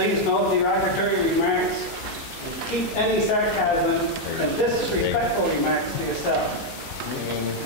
Please note derogatory remarks, and keep any sarcasm and disrespectful remarks to yourself.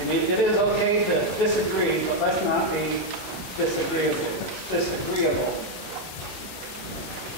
Mean, it is okay to disagree, but let's not be disagreeable, disagreeable.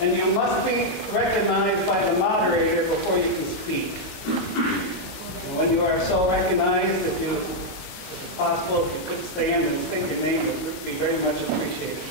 And you must be recognized by the moderator before you can speak. And when you are so recognized, if you, if it's possible, if you could stand and state your name, it would be very much appreciated.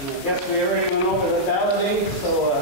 And I guess we already went over the balloting, so uh,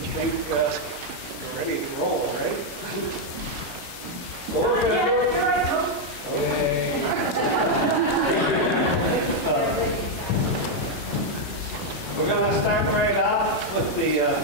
I think uh, we're ready to roll, right? We're gonna do- Okay. We're going to start right off with the uh,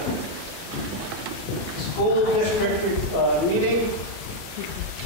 school district uh, meeting,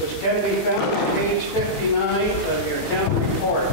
which can be found on page 59 of your town report.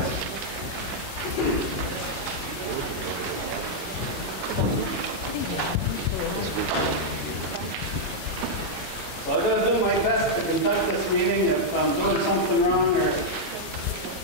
So I'm going to do my best to conduct this meeting. If I'm doing something wrong or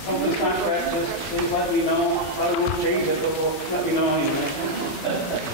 something's not correct, just please let me know. I won't change it, but will let me know anyway.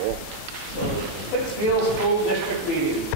So, School District meeting.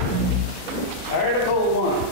Article one,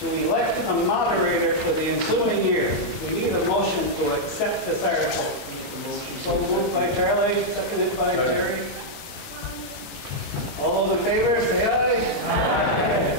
to elect a moderator for the ensuing year. We need a motion to accept this article. So moved by Charlie, seconded by Jerry. All those in favor, say aye.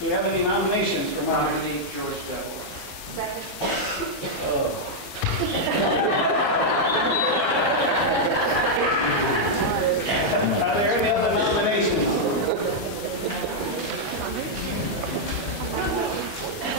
Do we have any nominations for moderator? Nominate George Devil. Second. Oh. Are there any other nominations?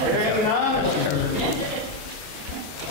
Hearing none?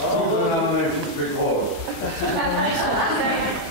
All those- Nominations be closed.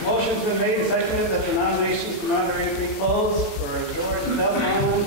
Motion's been made and seconded that the nominations for moderator be closed for George Delman.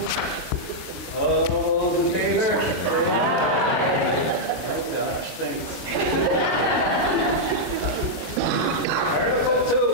All those in favor? Aye. Oh gosh, thanks. Article two,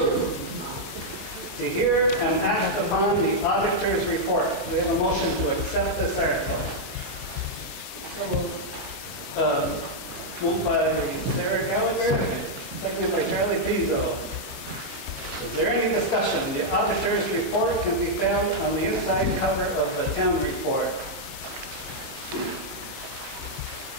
to hear and act upon the auditor's report. We have a motion to accept this article. Uh, Moved by Sarah Gallagher, seconded by Charlie Pizzo. Is there any discussion? The auditor's report can be found on the inside cover of the town report.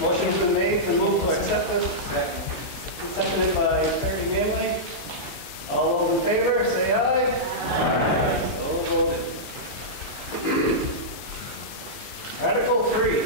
Motion's been made to move to accept it. Seconded by Terry Manley. All those in favor, say aye. Aye. So voted. Article three.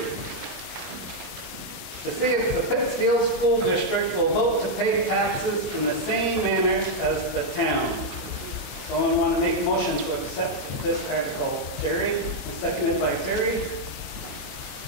To see if the Pittsfield School District will vote to pay taxes in the same manner as the town. Someone want to make a motion to accept this article? Jerry, seconded by Terry.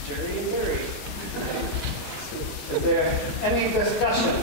Jerry and Terry. Is there any discussion?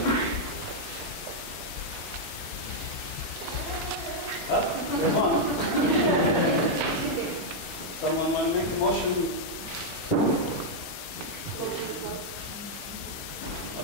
Up, come on. Someone want to make a motion?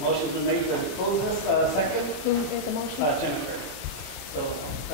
Motion's been made to close this, uh, second, Who made the motion? uh, Jennifer. So,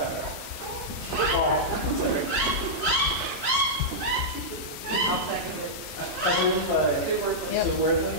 uh, Paul, sorry. I'll second it. Second by Sue Worthing. Yep. Sue Worthing.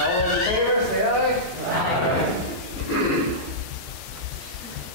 All in favor, say aye. Aye.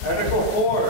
Article four,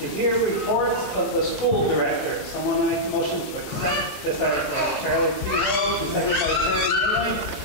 to hear reports of the school director. Someone make a motion to accept this article. Charlie Pizzo, seconded by Terry Newley.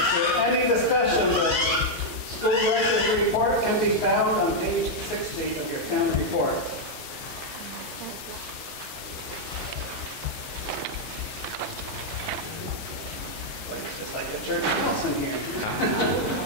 Is any discussion? The school director's report can be found on page 60 of your town report. It's just like a church house in here.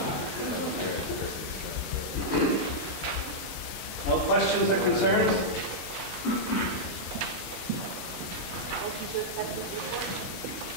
No questions or concerns?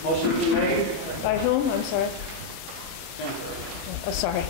Motion been made. By whom? I'm sorry. Oh, sorry.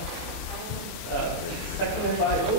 Uh, Seconded by who?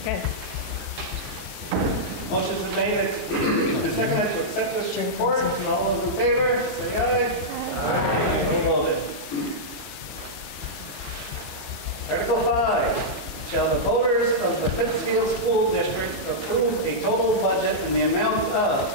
Okay. Motion's been made and seconded to accept this report. All those in favor, say aye. Aye. Voted. Article five, shall the voters of the Pittsfield School District approve a total budget in the amount of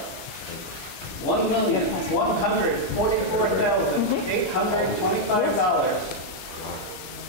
one million, one hundred forty-four thousand, mm-hmm. eight hundred twenty-five dollars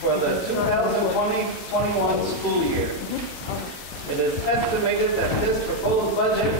for the 2020-21 school year. Mm-hmm. It is estimated that this proposed budget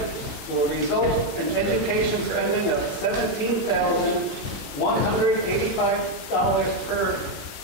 will result in education spending of $17,185 per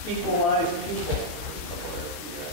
equalized pupil.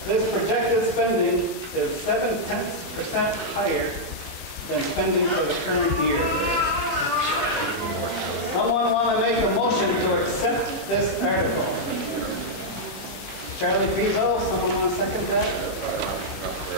This projected spending is seven tenths percent higher than spending for the current year. Someone want to make a motion to accept this article? Charlie Pizzo, someone want to second that?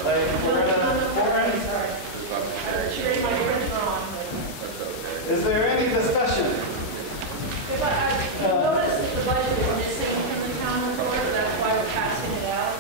Like, Loretta Warren? Cheering my friends on. Is there any discussion? If I, I noticed that the budget is missing from the town report, that's why we're passing it out.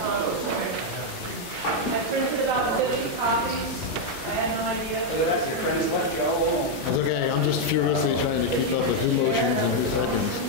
Um, I printed about fifty copies, I had no idea. That's your friends left you all alone. That's okay, I'm just furiously trying to keep up with who motions and who seconds.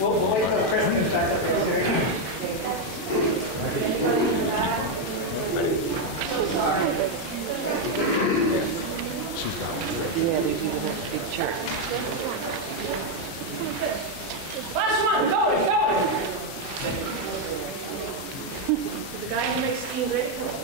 We'll we'll wait till Chris gets back up. Last one, go, guy who makes ski great. Or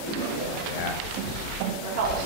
helps.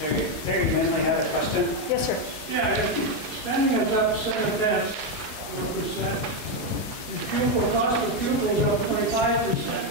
Terry, Terry Manley had a question. Yes, sir. Yeah, if spending is up seven tenths of percent, the pupil, cost of pupil is up twenty-five percent.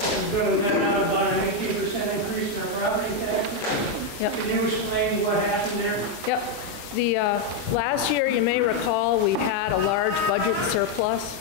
It's going to net out about an eighteen percent increase in property taxes. Yep. Can you explain what happened there? Yep. The, uh, last year, you may recall, we had a large budget surplus.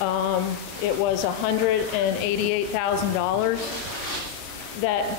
Um, It was $188,000 that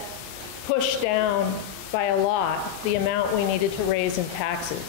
pushed down by a lot the amount we needed to raise in taxes.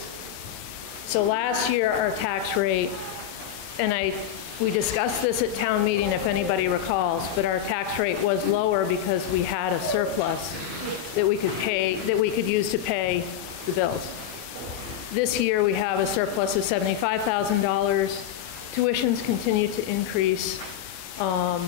So last year, our tax rate, and I, we discussed this at town meeting, if anybody recalls, but our tax rate was lower because we had a surplus that we could pay, that we could use to pay the bills. This year, we have a surplus of $75,000. Tuitions continue to increase. Um,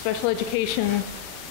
Special education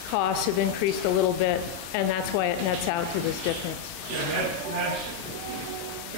costs have increased a little bit, and that's why it nets out to this difference. Yeah, that, that's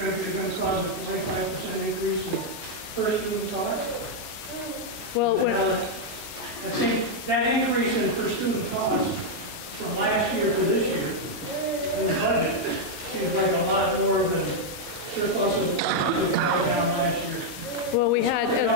going to be, going to cause a twenty-five percent increase in per student cost. Well, when- Now, I think that increase in per student cost from last year to this year, in the budget, seems like a lot more than we had, uh,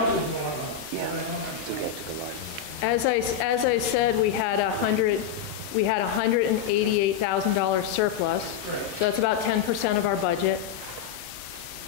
else is going on? as I, as I said, we had a hundred, we had a $188,000 surplus. So that's about 10% of our budget.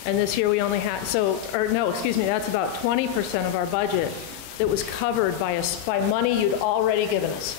And this year, we only had, so, or no, excuse me, that's about 20% of our budget. that was covered by us, by money you'd already given us.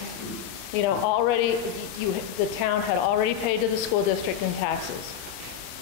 You know, already, you, the town had already paid to the school district in taxes.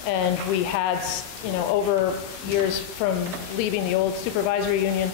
And we had, you know, over years from leaving the old supervisory union,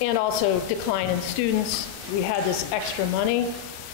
and also decline in students, we had this extra money,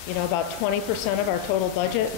you know, about 20% of our total budget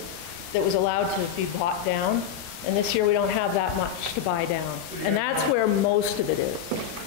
that was allowed to be bought down. And this year, we don't have that much to buy down. And that's where most of it is.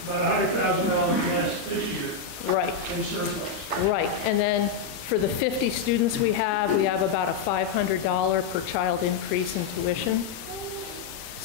About hundred thousand dollars less this year Right, in surplus. right. And then for the 50 students we have, we have about a $500 per child increase in tuition.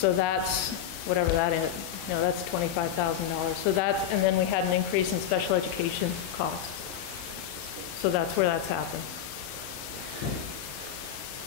So that's, whatever that is, you know, that's $25,000. So that's, and then we had an increase in special education costs. So that's where that's happened.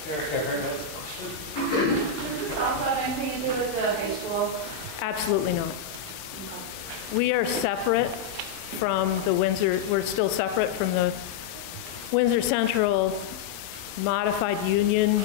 Erica, heard that question? Does this also have anything to do with the high school? Absolutely not. We are separate from the Windsor, we're still separate from the Windsor Central Modified Union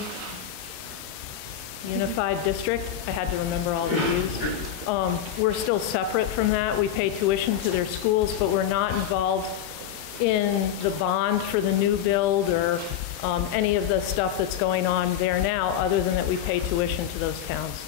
Unified District. I had to remember all the U's. Um, We're still separate from that. We pay tuition to their schools, but we're not involved in the bond for the new build or um, any of the stuff that's going on there now, other than that we pay tuition to those towns.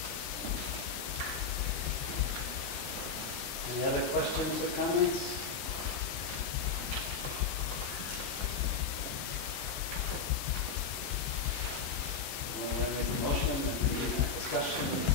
Any other questions or comments?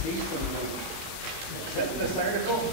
Discussion cease and we'll this article?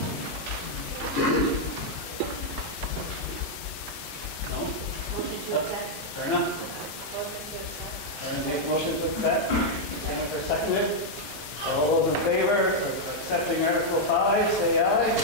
No? Fair enough? Fair make motion to accept? Jennifer seconded? All those in favor of accepting Article 5, say aye.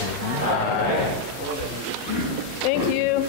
Thank you.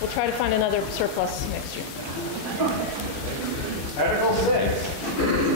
We'll try to find another surplus next year. Article 6,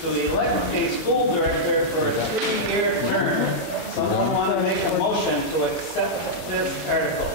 to elect a school director for a three-year term. Someone want to make a motion to accept this article?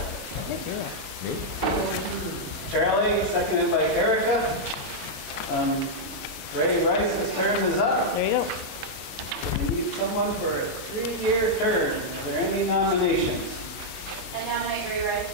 Charlie, seconded by Erica. Um, Ray Rice's term is up. There you go. We need someone for a three-year term. Are there any nominations? And nominate Ray Rice.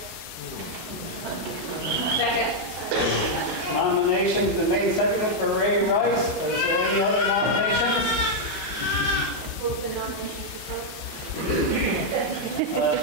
Second. Nominations been made seconded for Ray Rice. Is there any other nominations? Move the nomination Uh,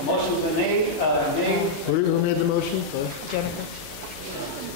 A motion's been made, uh, made Who who made the motion? Sorry. Jennifer.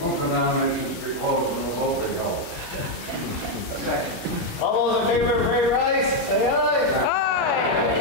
Move the nominations to be closed and we'll vote they held. All those in favor of Ray Rice, say aye. Aye.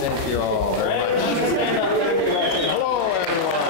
Thank you all very much. Ray, stand up there, Ray Rice. Hello, everyone.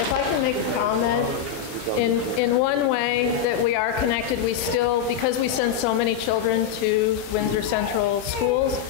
If I can make a comment, in, one way that we are connected, we still, because we send so many children to Windsor Central Schools,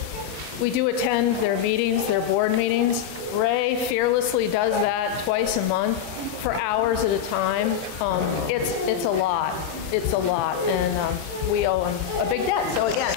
we do attend their meetings, their board meetings. Ray fearlessly does that twice a month for hours at a time. Um, It's, it's a lot, it's a lot, and um, we owe him a big debt, so again,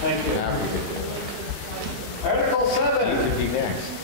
Thank you. Article 7, Could be next.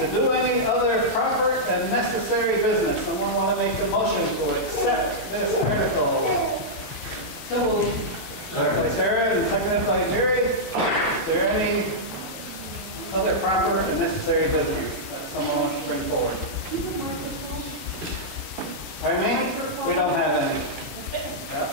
To do any other proper and necessary business. Someone want to make a motion to accept this article? So moved. By Sarah and seconded by Jerry. Is there any other proper and necessary business that someone wants to bring forward? Pardon me? We don't have any. Yeah.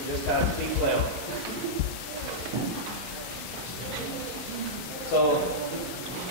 We just got to speak loud. So,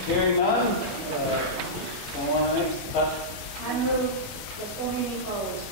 hearing none, uh, someone want to make, uh, I move the full meeting closed.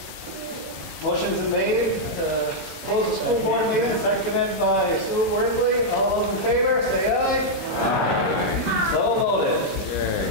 Motion's been made, uh, close the school board meeting, seconded by Sue Worthley. All those in favor, say aye. Aye. So voted. Yay.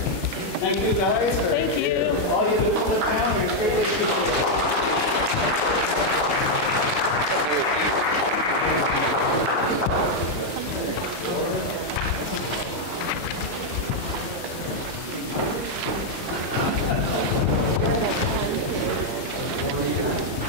Thank you, guys. for Thank you. All you do for the town, we greatly appreciate it.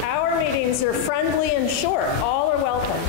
Our meetings are friendly and short. All are welcome.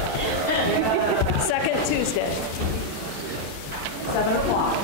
Second Tuesday. 7 o'clock.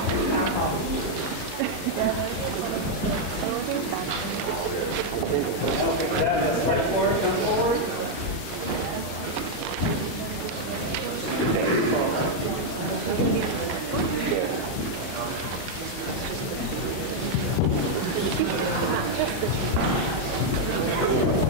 Okay, with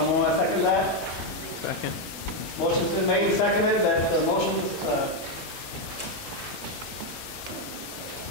Someone want to second that? Second. Motion's been made and seconded that the motion, uh,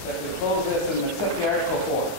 that we close this and accept the article four.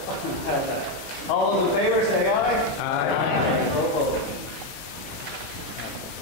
All those in favor, say aye. Aye. So voted.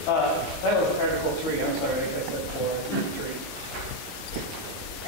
Uh, that was Article three, I'm sorry, I think I said four, three.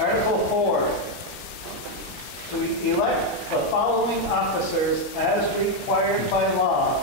Article four, to elect the following officers as required by law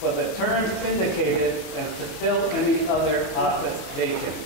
for the terms indicated and to fill any other office vacant.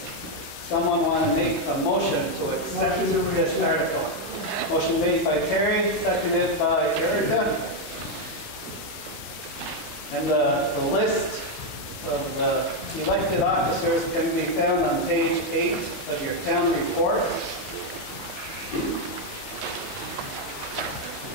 Someone want to make a motion to accept this article? Motion made by Terry, seconded by Erica. And the, the list of the elected officers can be found on page eight of your town report.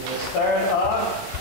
We'll start off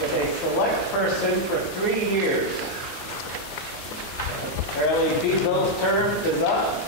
with a select person for three years. Charlie Beazle's term is up,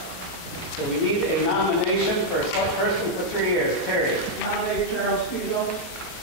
so we need a nomination for a select person for three years. Terry, Nominate Charles Pizzo.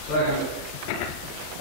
Second.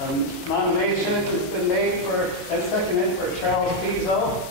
um, nomination has been made for, and seconded for Charles Beazle.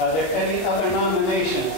Are there any other nominations?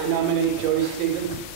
I Nominate Joyce Stevens.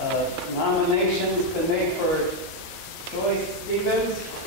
Uh, Nomination's been made for Joyce Stevens.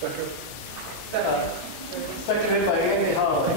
Uh, Seconded by Andy Holly.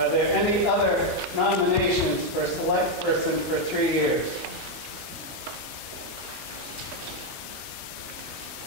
Are there any other nominations for a select person for three years?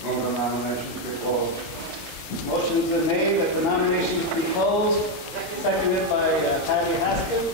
Move the nominations be closed. Motion's been made that the nominations be closed, seconded by uh, Patty Haskell.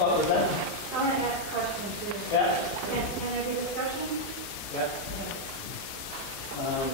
Oh, was that? I want to ask a question too. Yeah, Can, can I be discussion? yeah. Um,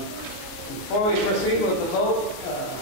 Before we proceed with the vote, uh,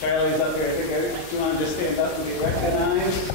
Charlie's up here, I think, I- do you want to just stand up and be recognized?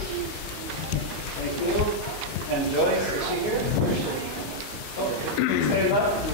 Thank you. And Joyce, is she here? Where is she? Oh, stand up. Uh,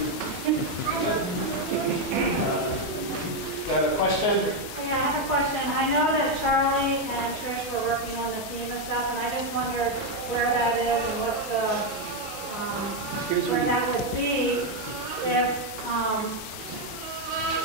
You have a question? Yeah, I have a question. I know that Charlie and Trish were working on the FEMA stuff, and I just wondered where that is and what the, um, where that would be if, um,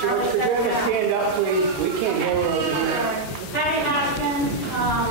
George, could you have a stand up, please? We can't go over here. Patty Haskins, um,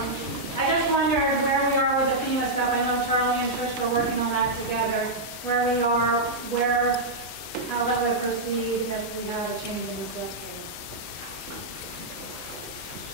I just wonder where we are with the FEMA stuff. I know Charlie and Trish were working on that together. Where we are, where, how that would proceed if we have a change in the district.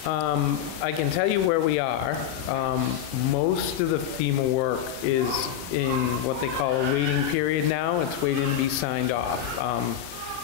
Um, I can tell you where we are. Um, Most of the FEMA work is in what they call a waiting period now. It's waiting to be signed off. Um,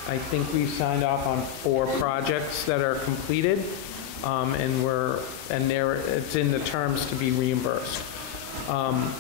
I think we've signed off on four projects that are completed, um, and we're, and there, it's in the terms to be reimbursed. Um,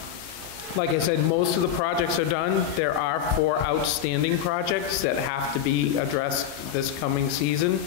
Like I said, most of the projects are done. There are four outstanding projects that have to be addressed this coming season,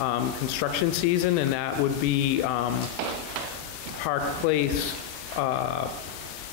um, construction season, and that would be um, Park Place, uh,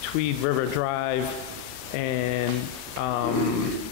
Tweed River Drive, and um,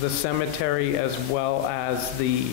the cemetery, as well as the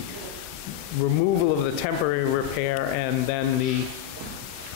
removal of the temporary repair and then the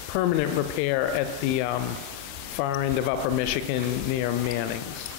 permanent repair at the um, far end of Upper Michigan near Manning's.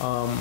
Um,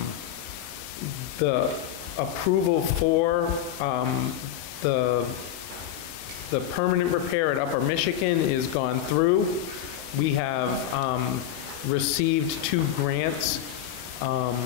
The approval for um, the, the permanent repair at Upper Michigan is gone through. We have um, received two grants um,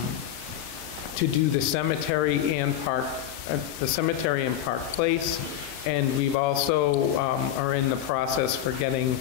to do the cemetery and Park, uh, the cemetery and Park Place. And we've also um, are in the process for getting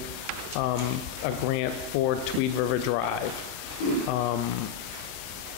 um, a grant for Tweed River Drive. Um,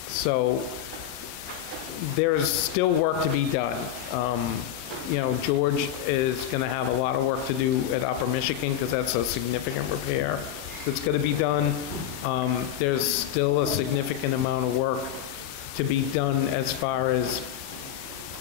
So there's still work to be done. Um, You know, George is going to have a lot of work to do at Upper Michigan because that's a significant repair that's going to be done. Um, There's still a significant amount of work to be done as far as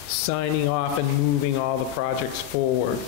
signing off and moving all the projects forward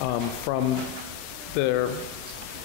um, from their,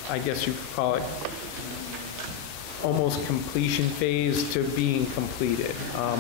I guess you could call it, almost completion phase to being completed. Um,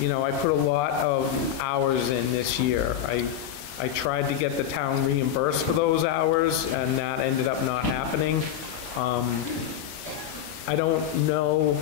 You know, I put a lot of hours in this year. I, I tried to get the town reimbursed for those hours, and that ended up not happening. Um, I don't know,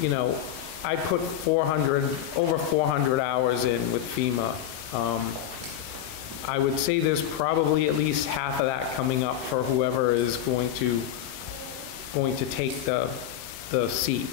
you know, I put 400, over 400 hours in with FEMA. Um, I would say there's probably at least half of that coming up for whoever is going to, going to take the, the seat.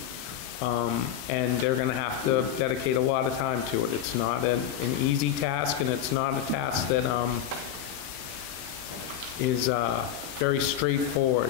Um, And they're gonna have to dedicate a lot of time to it. It's not an, an easy task, and it's not a task that, um, is, uh, very straightforward.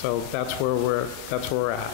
So that's where we're, that's where we're at.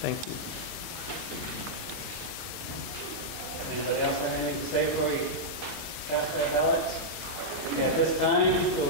Thank you. Anybody else have anything to say before we pass their ballots? At this time, we'll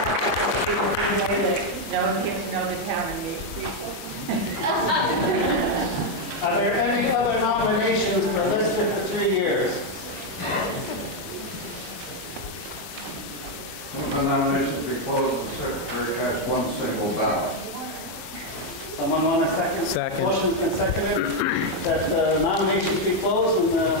Motion's been seconded that the nominations be closed and the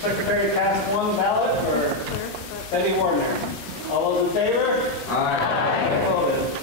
secretary cast one ballot for Betty Warner. All those in favor? Aye. Opposed?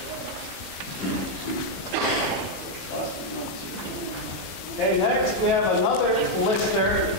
Okay, next, we have another lister.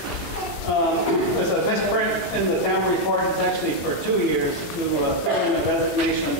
Um, There's a misprint in the town report, it's actually for two years, to a filling of designation.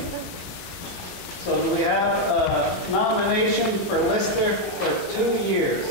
So do we have a nomination for lister for two years?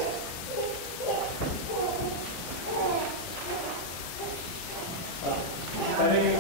Any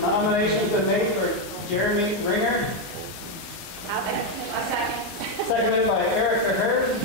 nominations been made for Jeremy Ringer? I'll second. A second. Seconded by Erica Hurd.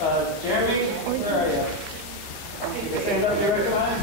Uh, Jeremy, where are you? You can stand up, you recognize?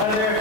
Are there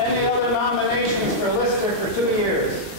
any other nominations for Lister for two years?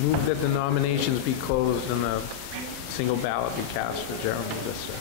Move that the nominations be closed and a single ballot be cast for Jeremy Lister.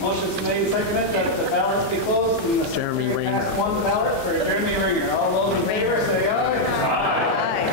Motion's made and seconded that the ballots be closed and the Jeremy secretary Ringer. cast one ballot for Jeremy Ringer. All those in favor, say aye. Aye.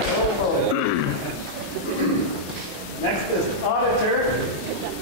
Next is auditor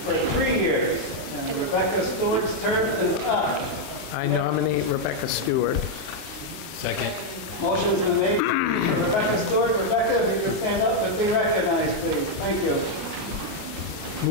for three years. And Rebecca Stewart's term is up. I nominate Rebecca Stewart. Second. Motion's been made Rebecca Stewart. Rebecca, if you could stand up and be recognized, please. Thank you.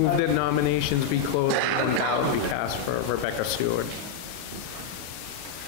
Move that nominations be closed and one ballot be cast for Rebecca Stewart.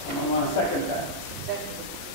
Someone want to second that?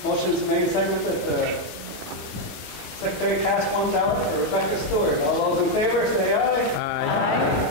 Motion's made, seconded that the secretary cast one ballot for Rebecca Stewart. All those in favor, say aye. Aye.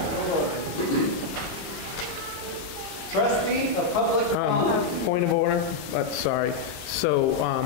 Trustee of Public Um, Funds. Point of order, uh, sorry. So, um,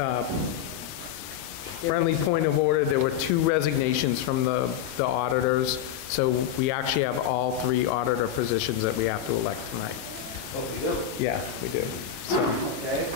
uh, friendly point of order, there were two resignations from the the auditors, so we actually have all three auditor positions that we have to elect tonight. Oh, we do. Yeah, we do. So, Okay.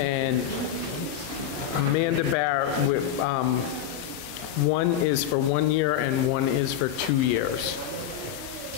and Amanda Barrett, with, um, one is for one year and one is for two years.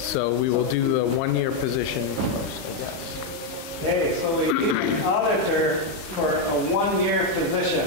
So we will do the one-year position first, I guess. Okay, so we need an auditor for a one-year position.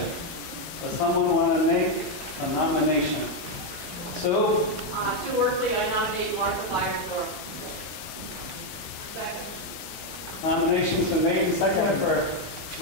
Does someone want to make a nomination? Sue? Uh, Sue Workley, I nominate Martha Fyersdorf. Second. Nominations been made and seconded for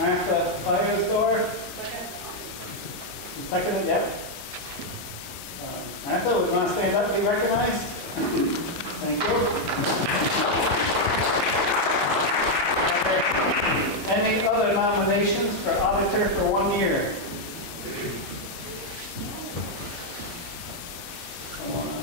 Martha Fyersdorf. Second. Seconded, yep. Uh, Martha, would you want to stand up and be recognized? Thank you. Are there Any other nominations for auditor for one year?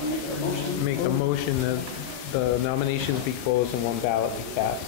Make a motion? Make a motion that the nominations be closed and one ballot be cast.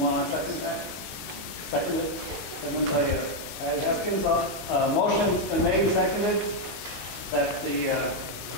Want to second that? Second it? I'm going to tell you, Patty Haskins, uh, motion's been made seconded that the uh,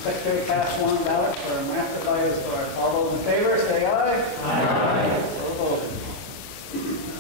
secretary cast one ballot for Martha Fyersdorf. All those in favor, say aye. Aye. So voted.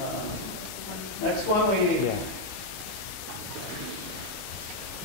Uh, Next one, we Yeah.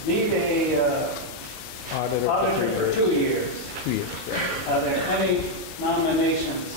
need a uh, Auditor for auditor three for years. two years. Two years. Are there any nominations?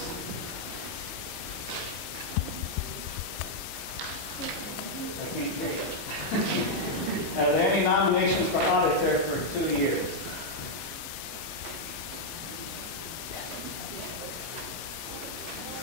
I can't hear you.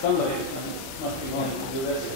Somebody must be willing to do this.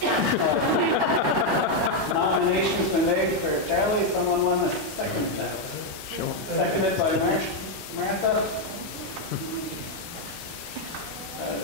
Nominations been made for Charlie, someone want to second that? Sure. Seconded by Mar- Martha. Uh,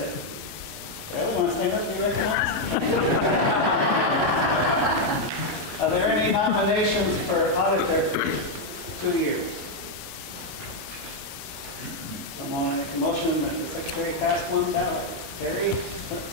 Charlie, want to stand up, be recognized? Are there any nominations for auditor for two years? Someone make a motion the cast one ballot. Terry,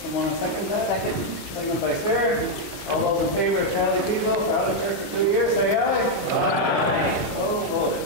someone second that? Second. Second by Sarah. All those in favor of Charlie Pevo for auditor for two years, say aye. Aye. Oh, voted.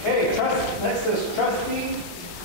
Okay, trust, next is trustee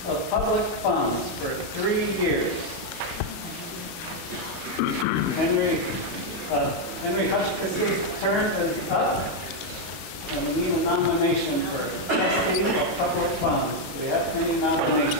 of public funds for three years. Henry, uh, Henry Hutchinson term is up, and we need a nomination for trustee of public funds. Do we have any nominations?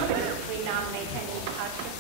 We nominate Henry Hotchkiss.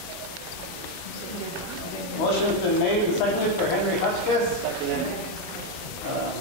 Motion's been made and seconded for Henry Hotchkiss. Uh,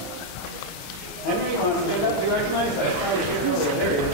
Henry, you want to stand up, be recognized? I probably should know. There he is.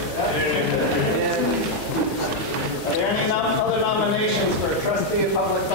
Are there any other nominations for trustee of public funds?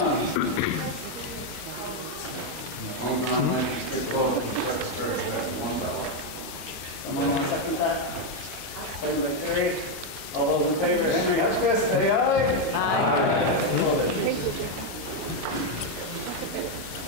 Aye.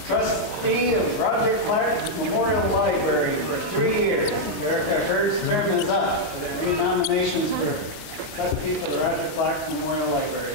Trustee of Roger Clark Memorial Library for three years. Erica Hurd's term is up. Are any nominations for trustee for the Roger Clark Memorial Library?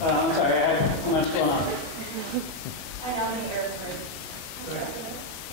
Uh, I'm sorry, I had too much going on. Nominate Eric Hurd.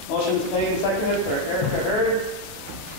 Motion's made and seconded for Erica Hurd.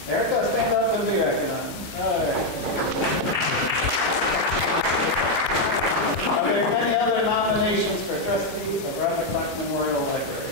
Erica, stand up and be recognized. All right. Are there any other nominations for trustees of Roger Clark Memorial Library?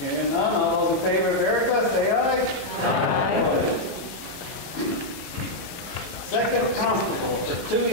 Hearing none, all those in favor of Erica, say aye. Aye. Second constable for two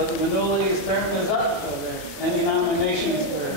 years. Doug Manouly's term is up. Are there any nominations for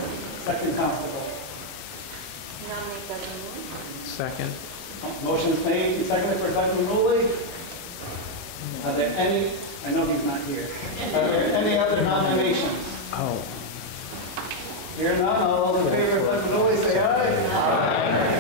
second constable? Nominate Doug Moon. Second. Motion's made and seconded for Doug Manouly. Are there any, I know he's not here. Are there any other nominations? Oh, Hearing none, all those in favor of Doug Manouly, say aye. Aye.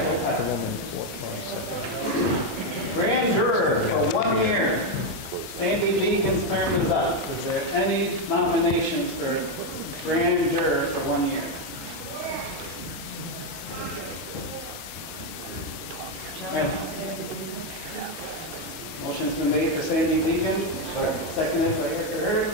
Grand juror for one year. Sandy Deegan's term is up. Is there any nominations for grand juror for one year? Motion's been made for Sandy Deegan, seconded by Erica.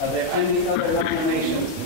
Are there any other nominations?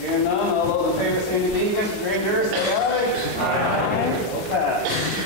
Hearing none, all those in favor Sandy for grand juror, say aye. Aye. So passed.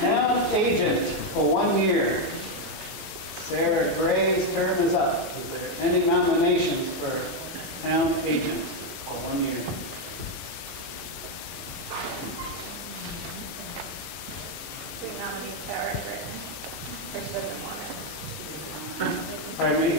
Town agent for one year. Sarah Gray's term is up. Is there any nominations for town agent for one year? We nominate Sarah Britton. Chris doesn't want it. Pardon me?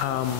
um,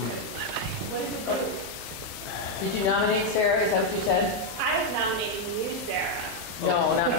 Did you nominate Sarah, is that what you said? I was nominating you, Sarah. No, not me.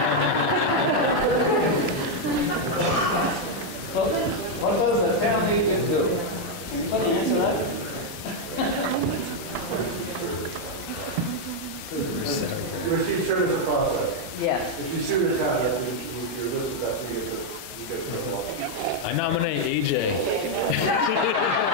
What what does a town agent do? Can you answer that? You receive service of process. Yes. If you sue the town, you, you, you're listed, that's when you get the, you get the law. I nominate AJ.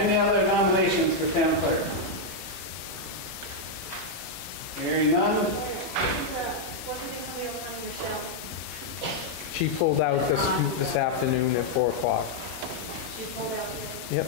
any other nominations for town clerk? Hearing none, She pulled out this, this afternoon at 4 o'clock. She pulled out Yep.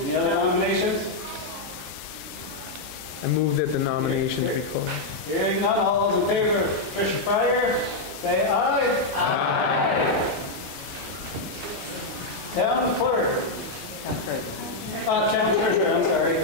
any other nominations? I move that the nominations be closed. Hearing none, all those in favor of Tricia Fryer, say aye. Aye. Town clerk. Uh, town treasurer, I'm sorry.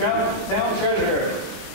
Town, town treasurer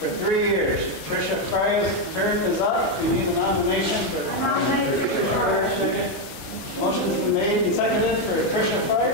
for three years. Tricia Fryer's term is up. We need a nomination for. nominate Tricia Fryer. Second. Motion's been made and seconded for Tricia Fryer.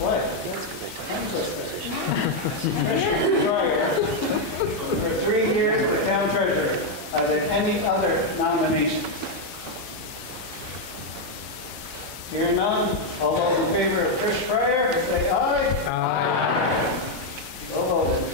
What? Twister. Tricia Fryer for three years for town treasurer. Are there any other nominations? Hearing none, all those in favor of Trish Fryer, say aye. Aye. So voted.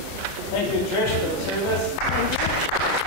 Thank you, Trish, for the service.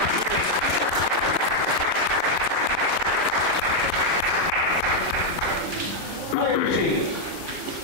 Fire chief,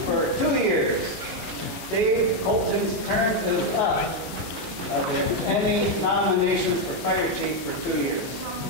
for two years. Dave Colton's term is up. Are there any nominations for fire chief for two years?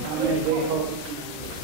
Nominate Dave Colton.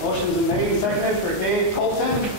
Motion's been made and seconded for Dave Colton.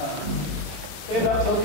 Uh, You. Are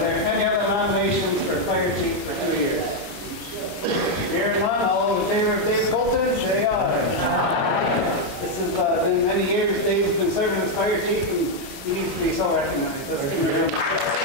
there any other nominations for fire chief for two years? All in favor of Dave Colton. This uh, been many years, Dave's been serving as fire chief, and he needs to be so recognized. Let's give him a round of applause.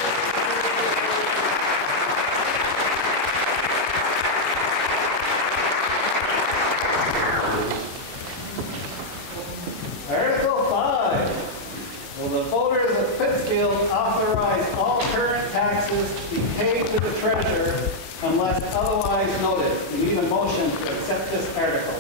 Article 5. Will the voters of Pittsfield authorize all current taxes to be paid to the treasurer unless otherwise noted? We need a motion to accept this article.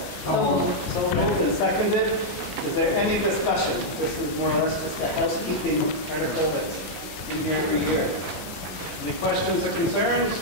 So moved and seconded. Is there any discussion? This is more or less just a housekeeping article that's in here every year. Any questions or concerns?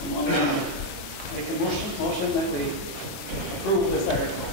Someone Make a motion, motion that we approve this article.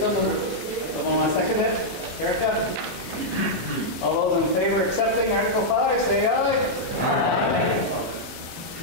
Someone want to second it? Erica? All those in favor accepting Article 5, say aye. Aye.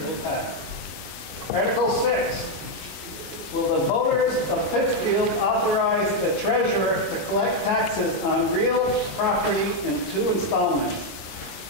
Will pass. Article 6. Will the voters of Pittsfield authorize the treasurer to collect taxes on real property in two installments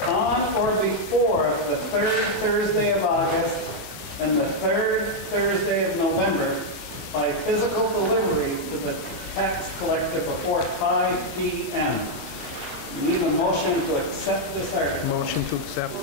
on or before the third Thursday of August and the third Thursday of November by physical delivery to the tax collector before 5 p.m. We Need a motion to accept this article. Motion to accept.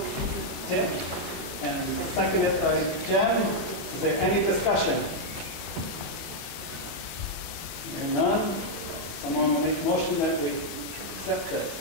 Tim, and seconded by Jen. Is there any discussion? Hearing none, someone will make a motion that we accept this.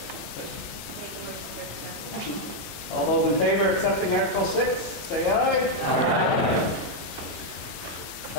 All those in favor of accepting Article 6, say aye. Aye.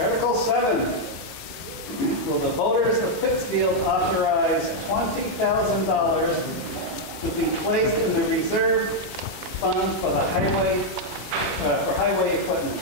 Article 7, will the voters of Pittsfield authorize $20,000 to be placed in the reserve fund for the highway, uh, for highway equipment?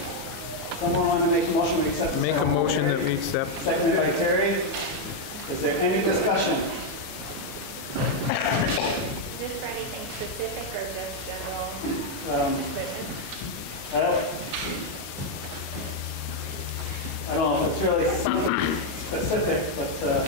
Someone want to make a motion to accept? this Make a motion that we accept. Seconded by Terry. Is there any discussion? Is this for anything specific or just general Um, equipment? I don't, I don't know if it's really something specific, but uh,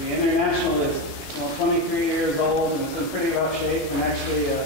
the International is, you know, 23 years old and it's in pretty rough shape. And actually, uh,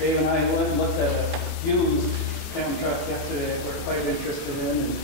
Dave and I went and looked at a used town truck yesterday that we're quite interested in. And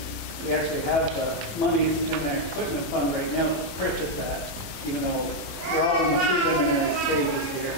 we actually have the monies in their equipment fund right now to purchase that, even though we're all in the preliminary stages here.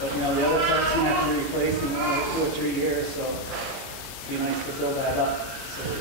But, you know, the other trucks gonna have to be replaced in another two or three years, so it'd be nice to build that up, so we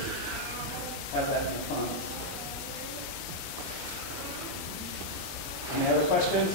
have that in the fund. Any other questions?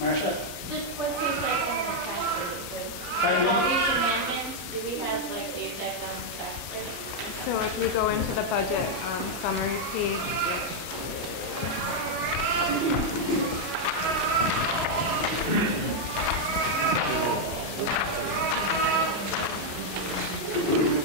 Marsha? Just what's the effect on the tax rate? Pardon me? All these amendments, do we have like the effect on the tax rate? So if you go into the budget um, summary page,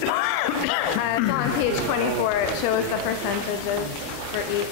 uh, it's on page 24, it shows the percentages for each,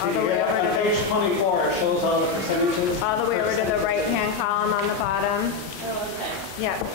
all the way over On to page 24, it shows all the percentages. all the way over to the right-hand column on the bottom. Oh, okay. Yep.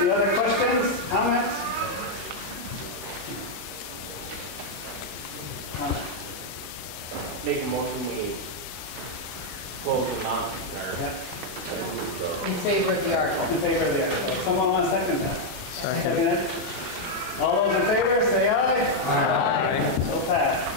Any other questions, comments? Comments? Make a motion, we close the non, or, In favor of the article. In favor of the article. Someone want to second that? Second. it? All those in favor, say aye. Aye. So passed.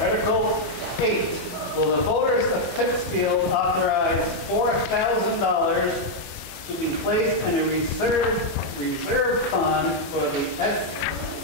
Article 8, will the voters of Pittsfield authorize $4,000 to be placed in a reserve, reserve fund for the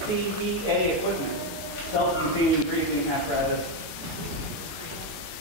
SCBA equipment, self-contained breathing apparatus?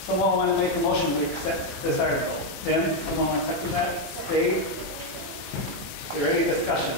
Someone want to make a motion to accept this article? Tim, want to second that? Dave? Is there any discussion?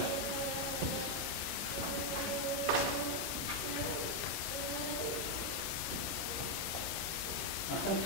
Nothing?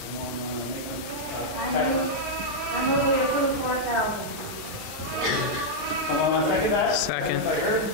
Someone want to make a, uh, second? I move we approve four thousand. Someone want to second that? Second. If I heard.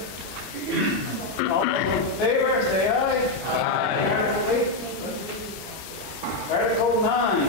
All those in favor, say aye. Aye. Article 9.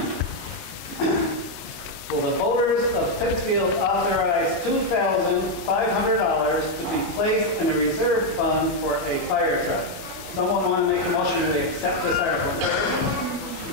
Will the voters of Pittsfield authorize $2,500 to be placed in a reserve fund for a fire truck? Someone want to make a motion to accept this article?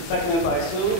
Seconded by Sue.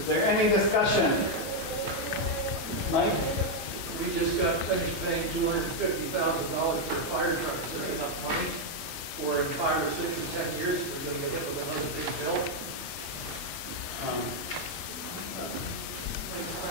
Is there any discussion? Mike? We just got finished paying two hundred and fifty thousand dollars for a fire truck, is there enough money? Or in five or six or ten years, we're gonna get hit with another big bill? Um,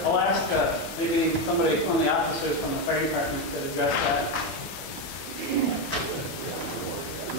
I'll ask, uh, maybe somebody, one of the officers from the fire department could address that.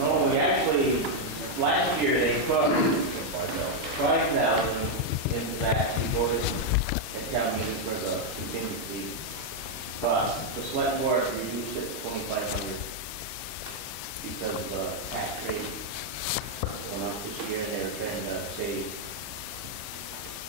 no, we actually, last year, they put five thousand into that, we voted at town meeting for the contingency cost. The select board reduced it to twenty-five hundred because the tax rate went up this year, and they were trying to save,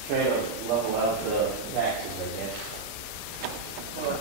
try to level out the taxes, I guess.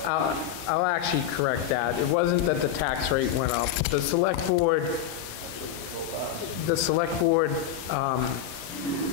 I'll, I'll actually correct that. It wasn't that the tax rate went up. The select board, the select board um,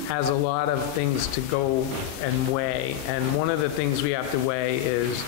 has a lot of things to go and weigh. And one of the things we have to weigh is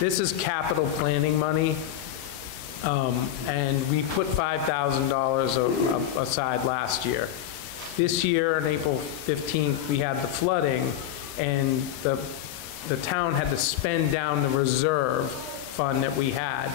This is capital planning money. Um, And we put $5,000 a- a- aside last year. This year, on April 15th, we had the flooding, and the, the town had to spend down the reserve fund that we had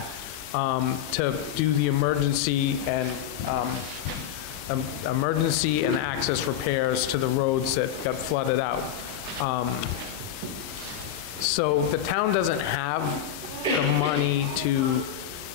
um, to do the emergency and, um, em- emergency and access repairs to the roads that got flooded out. Um, So the town doesn't have the money to,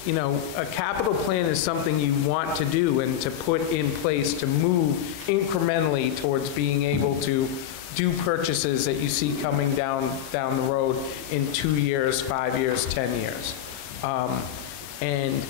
you know, a capital plan is something you want to do and to put in place to move incrementally towards being able to do purchases that you see coming down, down the road in two years, five years, 10 years. Um, And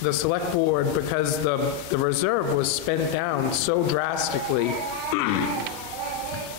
the select board, because the, the reserve was spent down so drastically,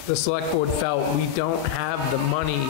the select board felt we don't have the money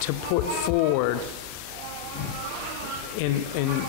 to put forward in, in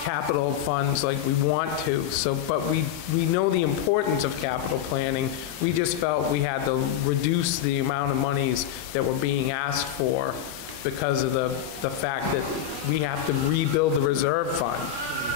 capital funds like we want to, so, but we, we know the importance of capital planning. We just felt we had to reduce the amount of monies that were being asked for because of the, the fact that we have to rebuild the reserve fund.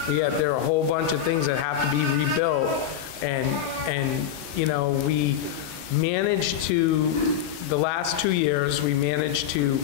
We have, there are a whole bunch of things that have to be rebuilt, and, and, you know, we managed to, the last two years, we managed to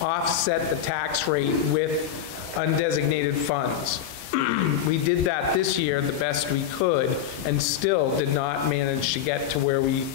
offset the tax rate with undesignated funds. We did that this year the best we could, and still did not manage to get to where we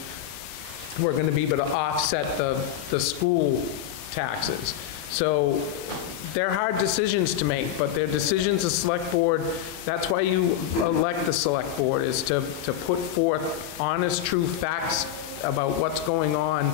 were going to be able to offset the, the school taxes. So they're hard decisions to make, but they're decisions the select board, that's why you elect the select board, is to, to put forth honest, true facts about what's going on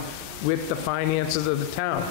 with the finances of the town.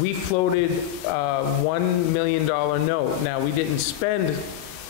We floated a $1 million note. Now, we didn't spend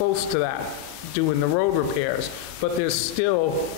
close to that doing the road repairs, but there's still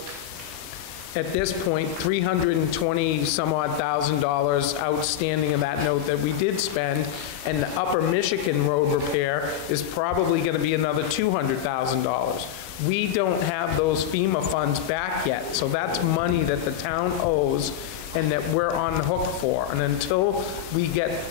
at this point, 320 some odd thousand dollars outstanding of that note that we did spend, and the Upper Michigan Road repair is probably going to be another $200,000. We don't have those FEMA funds back yet, so that's money that the town owes and that we're on the hook for. And until we get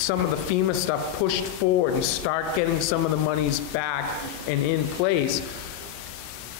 some of the FEMA stuff pushed forward and start getting some of the monies back and in place,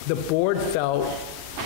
the board felt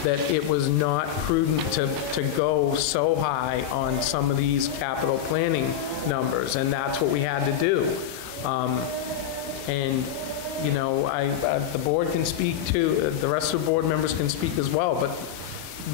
that it was not prudent to, to go so high on some of these capital planning numbers, and that's what we had to do. Um, And, you know, I, uh, the board can speak to, the rest of the board members can speak as well, but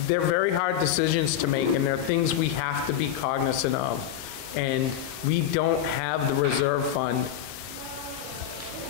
they're very hard decisions to make, and they're things we have to be cognizant of. And we don't have the reserve fund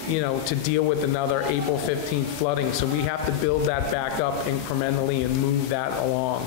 you know, to deal with another April 15th flooding. So we have to build that back up incrementally and move that along.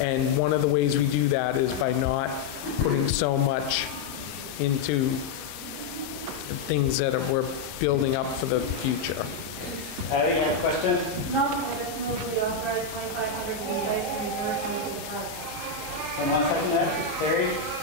And one of the ways we do that is by not putting so much into things that are- we're building up for the future. Patty, you have a question? No, I just move we authorize twenty-five hundred to be placed in reserve for the project. Someone second that? Terry?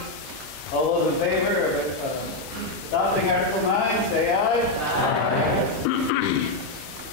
All those in favor of uh, adopting Article 9, say aye. Aye.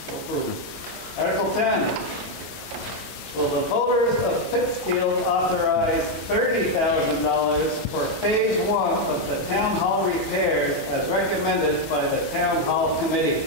Approved. Article 10. Will the voters of Pittsfield authorize $30,000 for Phase 1 of the Town Hall repairs as recommended by the Town Hall Committee?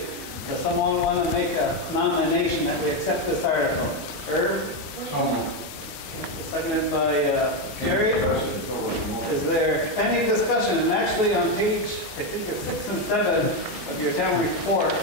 Does someone want to make a nomination that we accept this article? Herb? Seconded by uh, Gary. There any discussion? And actually, on page, I think it's six and seven of your town report,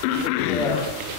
uh,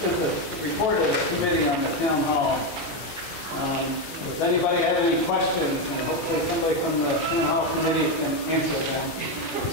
is the report of the committee on the town hall. Um, Does anybody have any questions? And hopefully somebody from the town hall committee can answer them.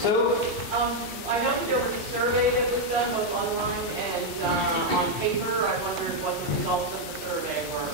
Sue? Um, I know there was a survey that was done both online and, uh, on paper. I wondered what the results of the survey were.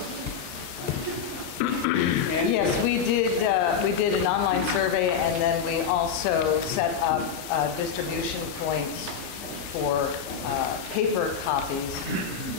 Yes, we did, uh, we did an online survey, and then we also set up uh, distribution points for uh, paper copies.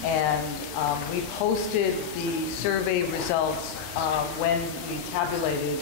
And um, we posted the survey results uh, when we tabulated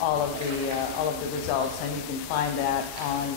all of the, uh, all of the results, and you can find that on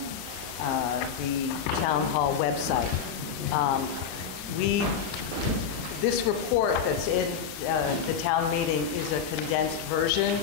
uh, the town hall website. Um, We this report that's in uh, the town meeting is a condensed version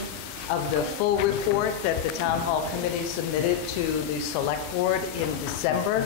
of the full report that the Town Hall Committee submitted to the Select Board in December.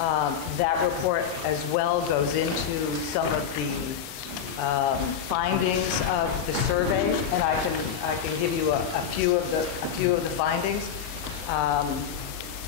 Um, That report as well goes into some of the um, findings of the survey, and I can, I can give you a a few of the, a few of the findings. Um,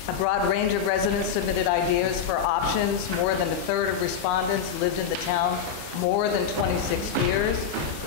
a broad range of residents submitted ideas for options. More than a third of respondents lived in the town more than 26 years.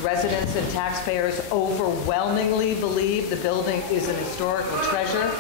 Residents and taxpayers overwhelmingly believe the building is an historical treasure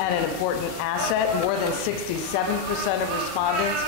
and an important asset. More than 67% of respondents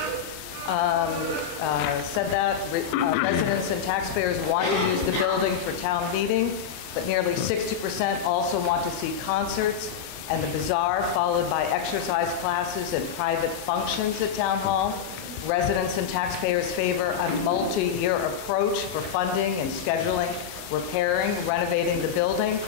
um, uh, said that. Re- uh, Residents and taxpayers want to use the building for town meeting, but nearly 60% also want to see concerts and the bazaar, followed by exercise classes and private functions at Town Hall. Residents and taxpayers favor a multi-year approach for funding and scheduling, repairing, renovating the building.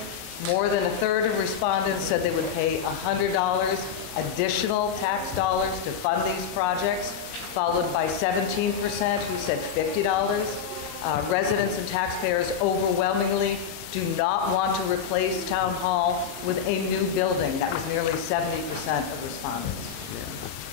More than a third of respondents said they would pay $100 additional tax dollars to fund these projects, followed by 17% who said $50. Uh, Residents and taxpayers overwhelmingly do not want to replace Town Hall with a new building. That was nearly 70% of respondents.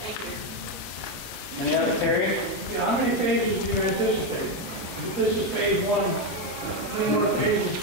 Thank you. Any other, Terry? Yeah, how many pages do you anticipate? If this is page one, how many more pages?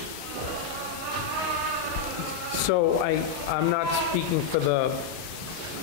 So I, I'm not speaking for the,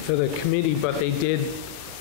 for the committee, but they did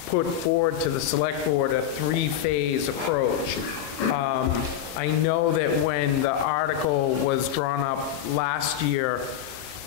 put forward to the select board a three-phase approach. Um, I know that when the article was drawn up last year,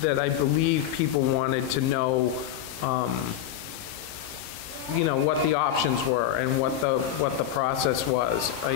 that I believe people wanted to know, um, you know, what the options were and what the, what the process was. I,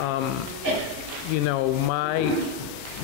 um, you know, my,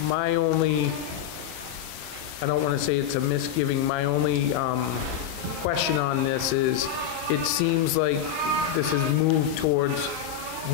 my only, I don't want to say it's a misgiving, my only um, question on this is, it seems like this has moved towards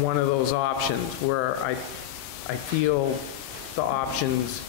one of those options where I, I feel the options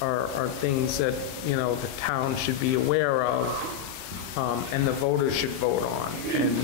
are, are things that, you know, the town should be aware of um, and the voters should vote on. And,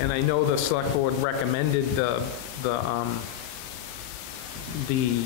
and I know the select board recommended the, the, um, the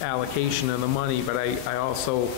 allocation of the money, but I, I also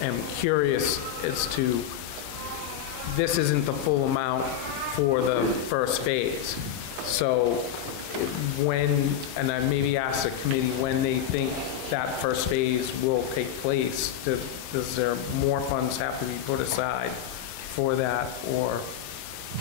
am curious as to, this isn't the full amount for the first phase. So when, and I maybe ask the committee when they think that first phase will take place. Does does there more funds have to be put aside for that, or?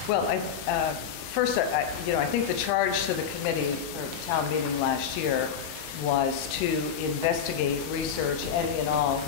Well, I, uh, first, I, you know, I think the charge to the committee or town meeting last year was to investigate, research any and all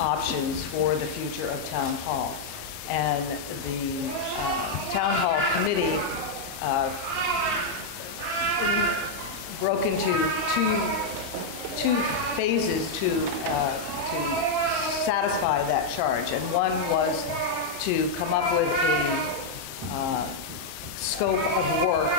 options for the future of town hall. And the uh, town hall committee uh, broke into two, two phases to, uh, to satisfy that charge. And one was to come up with a uh, scope of work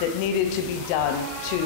that needed to be done to,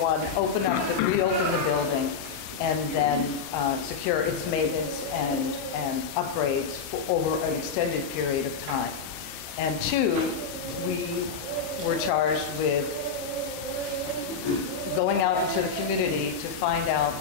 one, open up, the reopen the building, and then uh, secure its maintenance and, and upgrades over an extended period of time. And two, we were charged with going out into the community to find out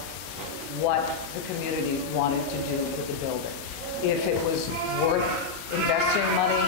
what the community wanted to do with the building. If it was worth investing money,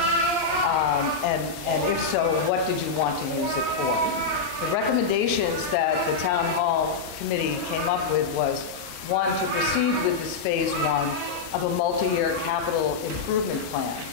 um, and, and if so, what did you want to use it for? The recommendations that the town hall committee came up with was, one, to proceed with this phase one of a multi-year capital improvement plan,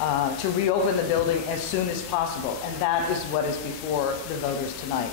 uh, to reopen the building as soon as possible, and that is what is before the voters tonight.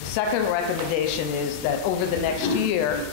The second recommendation is that over the next year,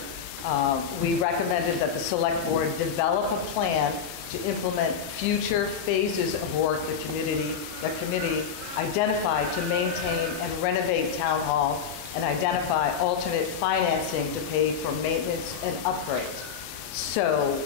uh, we recommended that the select board develop a plan to implement future phases of work the community, the committee identified to maintain and renovate town hall and identify alternate financing to pay for maintenance and upgrades. So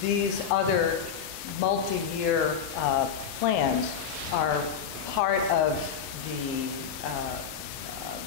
these other multi-year uh, plans are part of the uh, uh,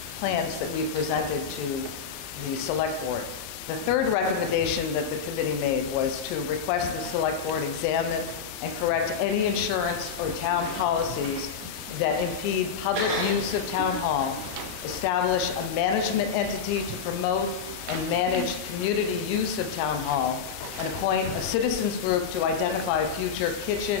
plans that we presented to the select board. The third recommendation that the committee made was to request the select board examine and correct any insurance or town policies that impede public use of town hall, establish a management entity to promote and manage community use of town hall, and appoint a citizens group to identify future kitchen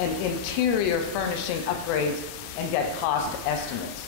and interior furnishing upgrades and get cost estimates.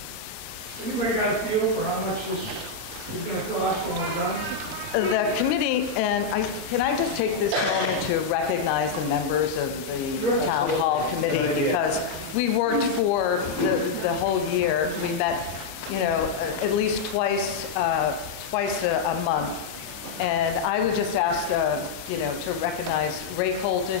Anybody got a feel for how much this is gonna cost when we're done? The committee, and I, can I just take this moment to recognize the members of the town hall committee? Because we worked for the, the whole year. We met, you know, at least twice, uh, twice a, a month. And I would just ask, uh, you know, to recognize Ray Colton,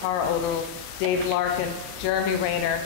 Tara Odell, Dave Larkin, Jeremy Rayner,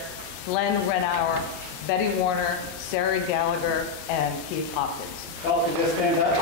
Glenn Renauer, Betty Warner, Sarah Gallagher, and Keith Hopkins. Y'all can just stand up.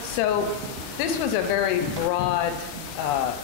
So this was a very broad uh, uh,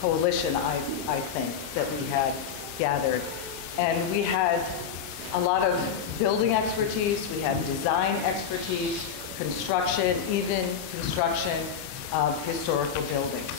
coalition, I, I think, that we had gathered. And we had a lot of building expertise, we had design expertise, construction, even construction of historical buildings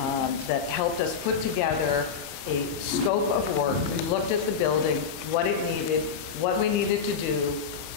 um, that helped us put together a scope of work. We looked at the building, what it needed, what we needed to do,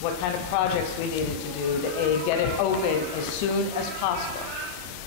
what kind of projects we needed to do to A, get it open as soon as possible.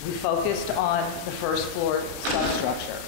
We focused on the first floor substructure.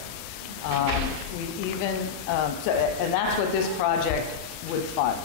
Um, We even, um, so- and that's what this project would fund.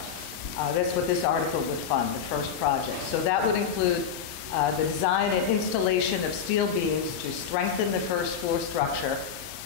Uh, That's what this article would fund, the first project. So that would include uh, the design and installation of steel beams to strengthen the first floor structure,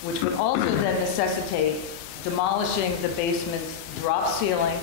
which would also then necessitate demolishing the basement's drop ceiling,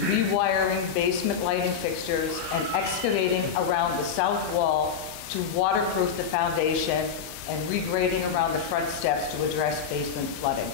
rewiring basement lighting fixtures, and excavating around the south wall to waterproof the foundation and regrading around the front steps to address basement flooding.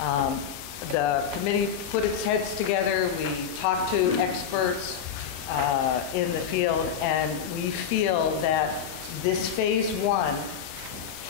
Um, The committee put its heads together, we talked to experts uh, in the field, and we feel that this phase one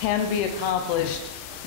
can be accomplished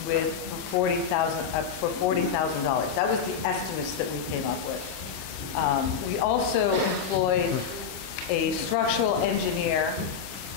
with 40,000, uh, for $40,000. That was the estimates that we came up with. Um, We also employed a structural engineer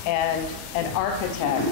and an architect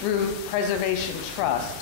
through Preservation Trust.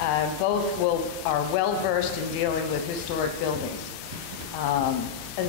Uh, Both will, are well-versed in dealing with historic buildings. Um,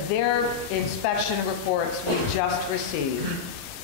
Their inspection reports we just received,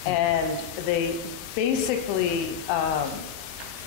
and they basically um,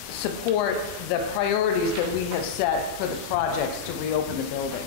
support the priorities that we have set for the projects to reopen the building.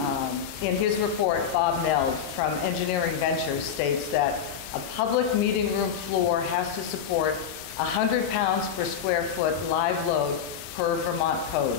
Um, In his report, Bob Neald from Engineering Ventures states that a public meeting room floor has to support 100 pounds per square foot live load per Vermont code.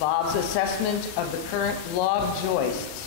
Bob's assessment of the current log joists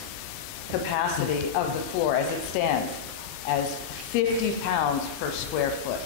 capacity of the floor as it stands as 50 pounds per square foot.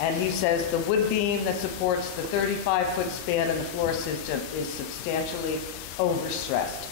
And he says the wood beam that supports the 35-foot span in the floor system is substantially overstressed.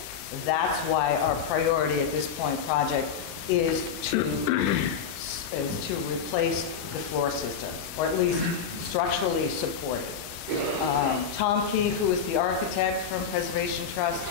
That's why our priority at this point project is to, is to replace the floor system, or at least structurally support it. Um, Tom Key, who is the architect from Preservation Trust,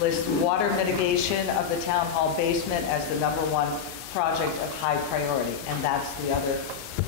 lists water mitigation of the town hall basement as the number one project of high priority, and that's the other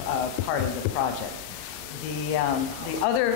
uh, part of the project. The, um, the other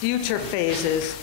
future phases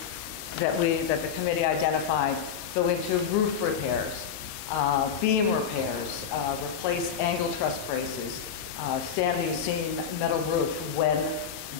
that we, that the committee identified go into roof repairs, uh, beam repairs, uh, replace angle truss braces, uh, standing seam metal roof when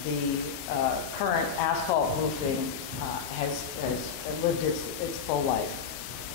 the uh, current asphalt roofing uh, has, has lived its, its full life.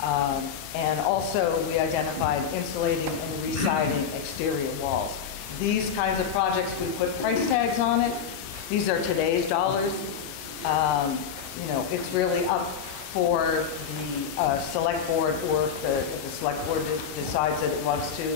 Um, And also, we identified insulating and residing exterior walls. These kinds of projects, we put price tags on it. These are today's dollars. Um, You know, it's really up for the uh, select board, or if the, if the select board decides that it wants to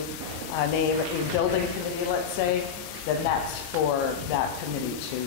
uh, name a building committee, let's say, then that's for that committee to, um,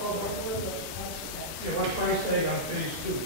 Well, what, what, yeah, what price tag on phase two?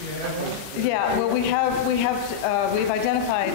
You have one? Yeah, well, we have, we have, uh, we've identified,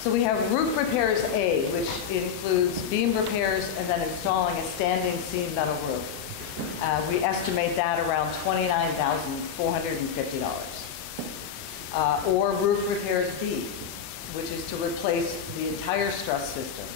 so we have roof repairs A, which includes beam repairs and then installing a standing seam metal roof. Uh, We estimate that around $29,450. Uh, Or roof repairs B, which is to replace the entire truss system.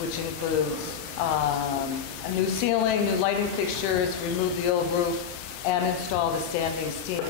which includes um, a new ceiling, new lighting fixtures, remove the old roof, and install the standing seam,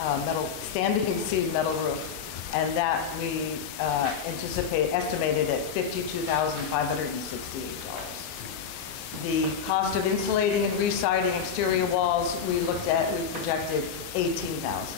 uh, metal, standing seam metal roof. And that we uh, anticipate, estimated at $52,568. The cost of insulating and residing exterior walls, we looked at, we projected 18000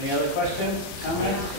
Any other questions, comments?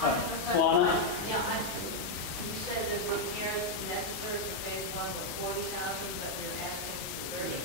Uh, Luana? Yeah, I, you said the repairs necessary for phase one were forty thousand, but you're asking for thirty?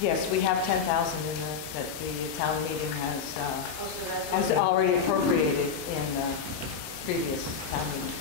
Yes, we have 10,000 in the, that the town meeting has, uh, Oh, so that's. has already appropriated in the previous town meeting.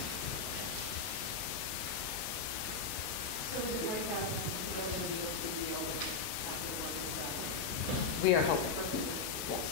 So is it break out, after the work is done? We are hoping.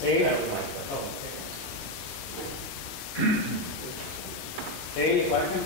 Dave? Oh, Dave, question?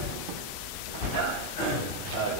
Uh,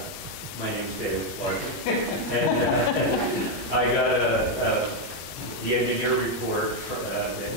My name's David Clark. And uh, I got a, a- the engineer report uh, that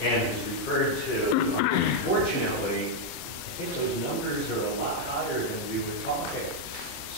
Ken has referred to. Unfortunately, I think those numbers are a lot higher than we were talking.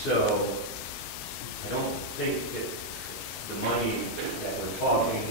So I don't think that the money that we're talking,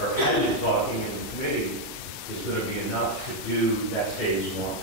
or have been talking in the committee, is going to be enough to do that phase one.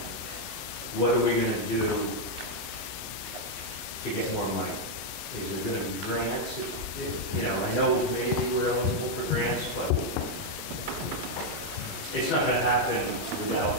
What are we going to do to get more money? Is there going to be grants? You know, I know maybe we're eligible for grants, but it's not going to happen without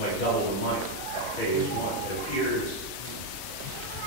like double the money, phase one. It appears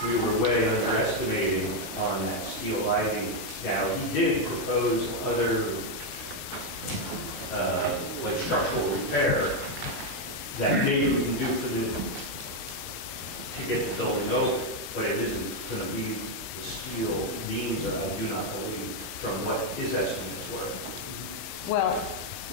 we were way underestimating on that steel ivy. Now, he did propose other, uh, like structural repair that maybe we can do for the, to get the building over, but it isn't going to be the steel beams, I do not believe, from what his estimates were. Well,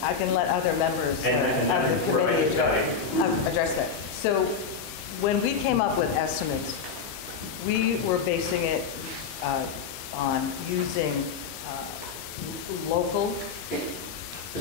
I can let other members uh, And of then the committee address that. So when we came up with estimates, we were basing it uh, on using uh, local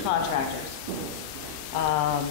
contractors. Um,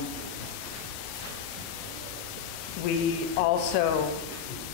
We also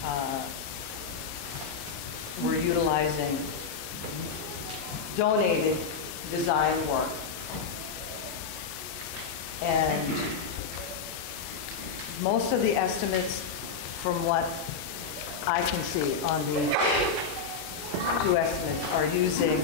uh, were utilizing donated design work. And most of the estimates, from what I can see on the two estimates, are using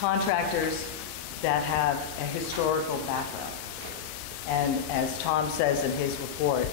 contractors that have a historical background. And as Tom says in his report,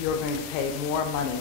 you're going to pay more money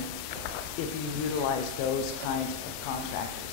if you utilize those kinds of contractors.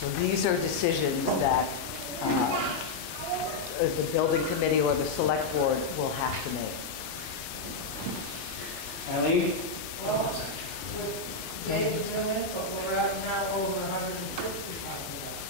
So these are decisions that uh, the building committee or the select board will have to make. Eileen? Well, with David's in it, but we're at now over hundred and fifty thousand dollars.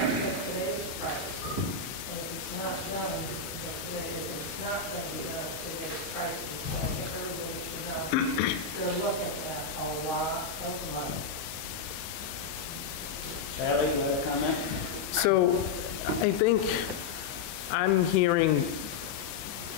That's at today's price. If it's not done, if it's not done, we don't have today's prices. So I think everybody should know, to look at that a lot of money. Sally, you have a comment? So I think I'm hearing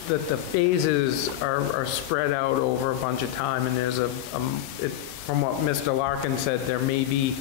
that the phases are, are spread out over a bunch of time, and there's a, um, it, from what Mr. Larkin said, there may be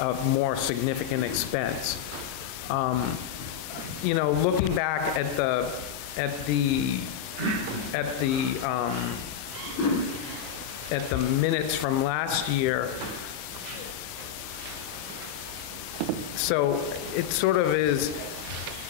a more significant expense. Um, You know, looking back at the, at the, at the, um, at the minutes from last year, so it sort of is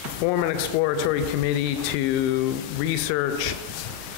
form an exploratory committee to research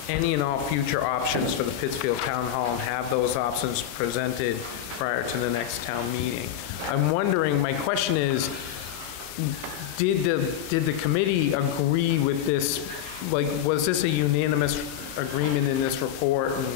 any and all future options for the Pittsfield Town Hall and have those options presented prior to the next town meeting. I'm wondering, my question is, did the, did the committee agree with this? Like, was this a unanimous agreement in this report? And,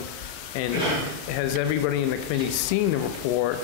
and has everybody in the committee seen the report?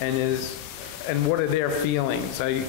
And is, and what are their feelings? I,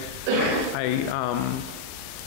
I, um,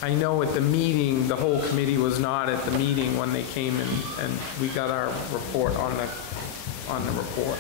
I know at the meeting, the whole committee was not at the meeting when they came and, and we got our report on the, on the report.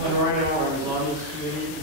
When Miranda Moore was on this committee,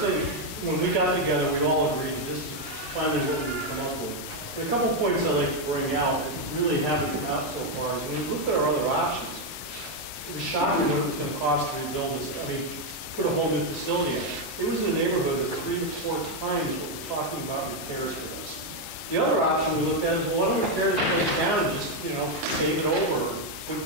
say, when we got together, we all agreed this is finally what we would come up with. And a couple points I'd like to bring out, that really haven't come out so far, is when you look at our other options, it was shocking what it was gonna cost to rebuild this, I mean, put a whole new facility in. It was in the neighborhood of three to four times what we're talking about repairs for this. The other option we looked at is, well, why don't we tear this place down and just, you know, pave it over, put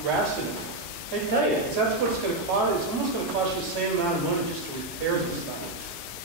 grass in it? I tell you, that's what it's gonna cost, it's almost gonna cost you the same amount of money just to repair this stuff.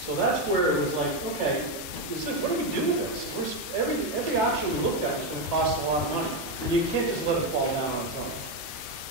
So that's where it was like, okay, we said, what do we do with this? We're, every, every option we looked at was gonna cost a lot of money. And you can't just let it fall down on its own.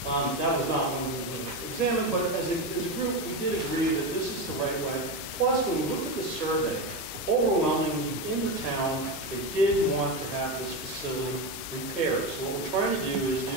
Um, that was not one we would examine, but as a, as a group, we did agree that this is the right way. Plus, when we look at the survey, overwhelmingly in the town, they did want to have this facility repaired. So what we're trying to do is do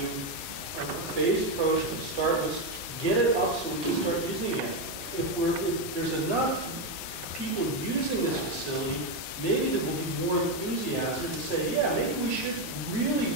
a phased approach to start with, get it up so we can start using it. If we're, if there's enough people using this facility, maybe there will be more enthusiasm to say, yeah, maybe we should really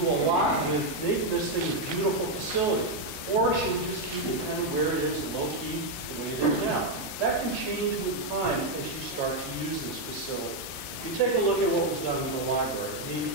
do a lot with making this thing a beautiful facility. Or should we just keep it kind of where it is, low key, the way it is now? That can change with time as you start to use this facility. You take a look at what was done in the library. The,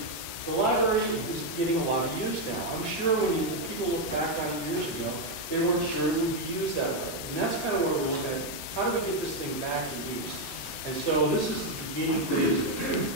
the library is getting a lot of use now. I'm sure when you, people look back on it years ago, they weren't sure it would be used that way. And that's kind of what we're looking at. How do we get this thing back in use? And so this is the beginning phase.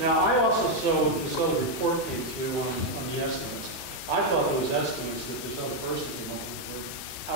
Now, I also saw this other report came through on, on the estimates. I thought those estimates that this other person came up with were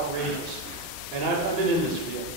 outrageous. And I've, I've been in this field.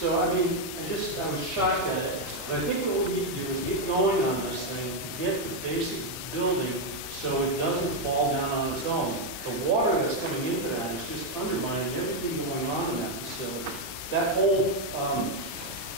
So, I mean, I just, I was shocked at it. But I think what we need to do is get going on this thing, get the basic building so it doesn't fall down on its own. The water that's coming into that is just undermining everything going on in that facility. That whole, um,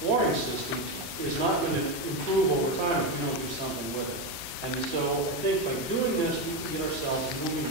flooring system is not going to improve over time if we don't do something with it. And so I think by doing this, we can get ourselves moving.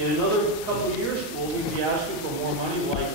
In another couple of years, will we be asking for more money like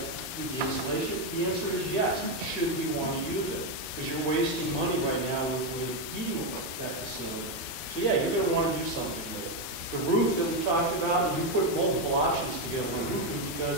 the installation? The answer is yes, should we want to use it? Because you're wasting money right now with, heating that facility. So yeah, you're going to want to do something with it. The roof that we talked about, we put multiple options together on roofing because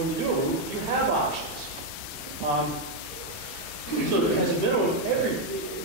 when you do a roof, you have options. Um, so as a minimum, every,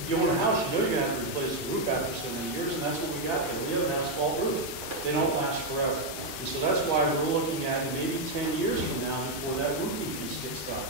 you own a house, you know you're gonna have to replace the roof after so many years, and that's what we got there. We have an asphalt roof. They don't last forever. And so that's why we're looking at maybe ten years from now before that roofing piece gets done.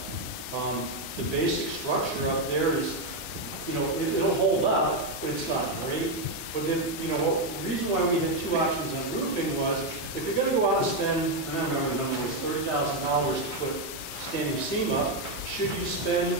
Um, the basic structure up there is, you know, it, it'll hold up, but it's not great. But then, you know, the reason why we had two options on roofing was, if you're gonna go out and spend, I don't remember the number, was thirty thousand dollars to put standing seam up, should you spend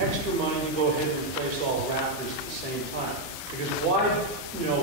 extra money to go ahead and replace all rafters at the same time? Because why, you know,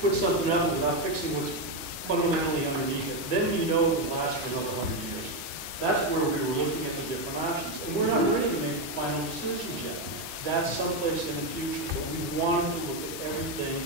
put something up without fixing what's fundamentally underneath it? Then you know it will last for another hundred years. That's where we were looking at the different options. And we're not ready to make the final decisions yet. That's someplace in the future, but we wanted to look at everything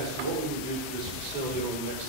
as to what we would do to this facility over the next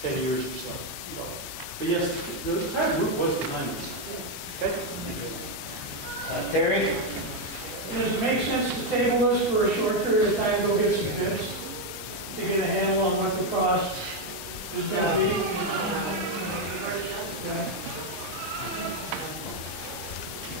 ten years or so. But yes, the entire group was behind us. Okay? Uh, Terry? Does it make sense to table this for a short period of time, go get some bids, to get a handle on what the cost is gonna be? Okay.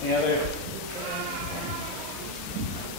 Any other?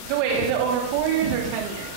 So wait, is it over four years or 10 years?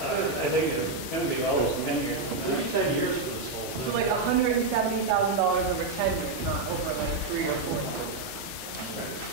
Uh, I think it's gonna be almost ten years. Maybe ten years for this whole So thing. like $170,000 over 10 years, not over like three or four years?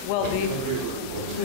Well, the,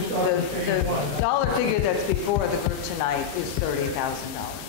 the, the dollar figure that's before the group tonight is thirty thousand dollars.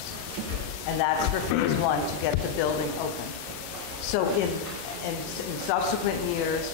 And that's for phase one, to get the building open. So in, in in subsequent years,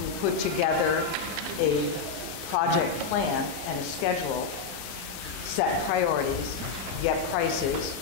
we put together a project plan and a schedule, set priorities, get prices,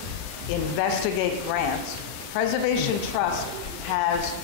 investigate grants. Preservation Trust has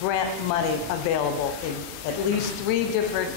grant money available in at least three different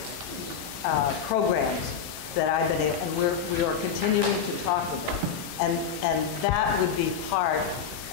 uh, programs that I've been, a- and we're, we are continuing to talk with them. And, and that would be part,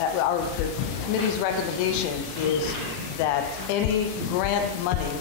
uh, our, the committee's recommendation is that any grant money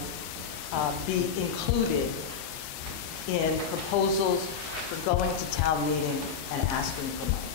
uh, be included in proposals for going to town meeting and asking for money.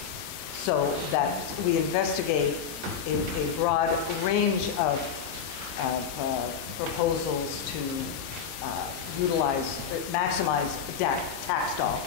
So that we investigate a, a broad range of, of uh, proposals to uh, utilize, maximize tax dollars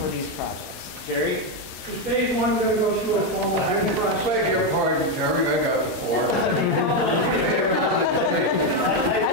for these projects. Jerry? Is phase one gonna go through a formal bidding process? Beg your pardon, Jerry, I got the floor. I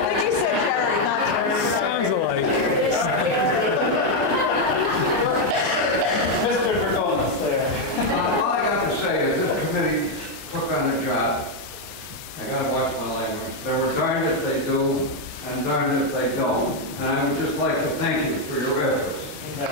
think he said Jerry, not Jerry. Sounds alike. Mr. Dragonis there. All I got to say is this committee took on a job. I gotta watch my language. They were darned if they do and darned if they don't. And I would just like to thank you for your efforts. And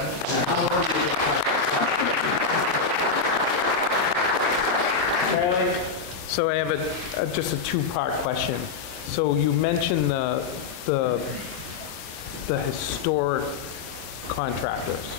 however you Charlie? So I have a, a- just a two-part question. So you mentioned the, the, the historic contractors.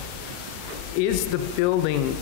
Is the building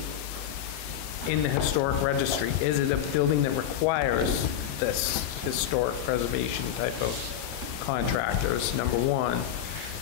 in the historic registry, is it a building that requires this historic preservation type of contractors, number one?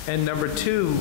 And number two,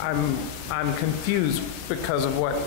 I'm, I'm confused because of what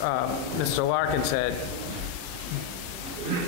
Mr. Larkin said.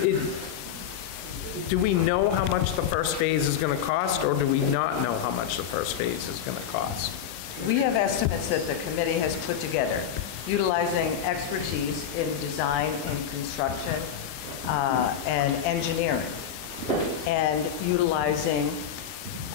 It, do we know how much the first phase is going to cost, or do we not know how much the first phase is going to cost? We have estimates that the committee has put together, utilizing expertise in design and construction uh, and engineering, and utilizing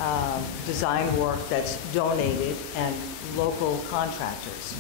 uh, design work that's donated and local contractors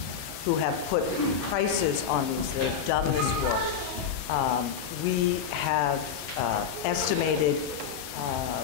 who have put prices on these, that have done this work. Um, We have uh, estimated uh,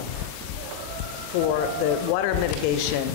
for the water mitigation,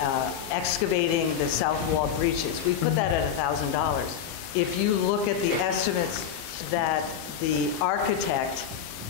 uh, excavating the south wall breaches. We put that at $1,000. If you look at the estimates that the architect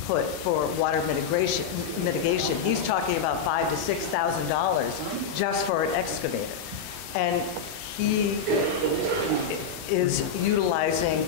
put for water mitigation, mitigation, he's talking about five to $6,000 just for an excavator. And he is utilizing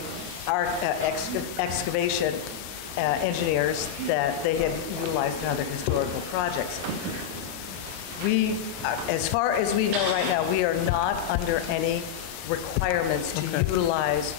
our uh, exca- excavation uh, engineers that they have utilized in other historical projects. We, uh, as far as we know right now, we are not under any requirements to utilize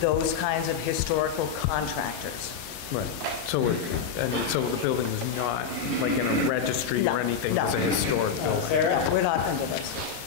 those kinds of historical contractors. Right. So, it- and so the building is not like in a registry or anything, no. it's a historic building? No, We're not under this.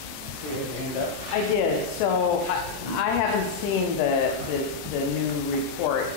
I did, so I I haven't seen the, the, the new report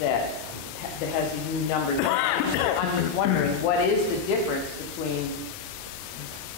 that, ha- that has the new numbers. I'm just wondering, what is the difference between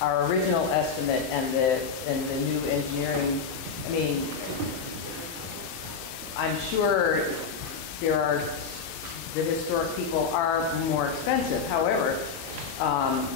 our original estimate and the, and the new engineering? I mean, I'm sure there are, the historic people are more expensive, however, um,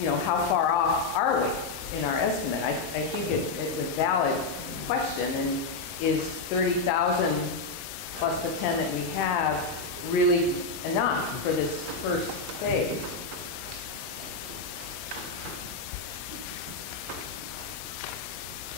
you know, how far off are we in our estimate? I, I think it, it's a valid question, and is 30,000 plus the 10 that we have really enough for this first phase?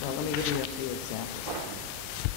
Well, let me give you a few examples.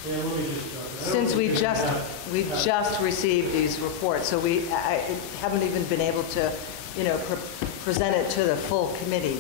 Yeah, let me just, uh, I don't Since we just, we just received these reports, so we I- I haven't even been able to, you know, pre- present it to the full committee.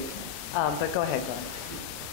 Um, But go ahead, Glenn.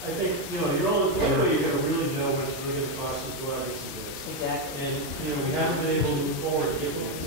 I think, you know, you're all, the only way you're gonna really know what it's really gonna cost is and get some bids. Exactly. And, you know, we haven't been able to move forward to get bids,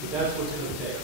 but that's what's gonna take.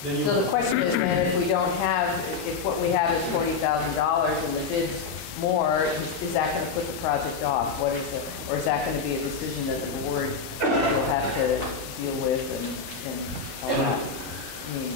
Then you. So the question is then, if we don't have, if what we have is $40,000 and the bid's more, is- is that going to put the project off? What is it, or is that going to be a decision that the board will have to deal with and, and all that? I mean,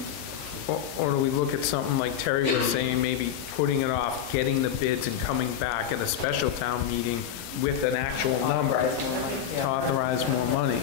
Or- Or do we look at something like Terry was saying, maybe putting it off, getting the bids and coming back at a special town meeting with an actual number Authorize more money, yeah. to authorize more money?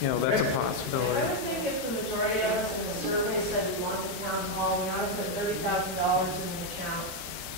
You know, that's a I possibility. I would think if the majority of us in the survey said we want the town hall, we ought to put thirty thousand dollars in the account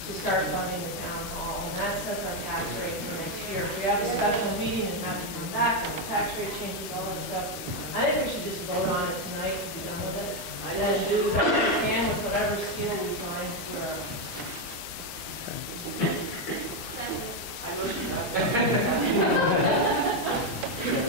to start funding the town hall, and that sets our tax rate for next year. If we have a special meeting and have to come back, and the tax rate changes, all that stuff, I think we should just vote on it tonight to be done with it, and then do the best we can with whatever skill we find for our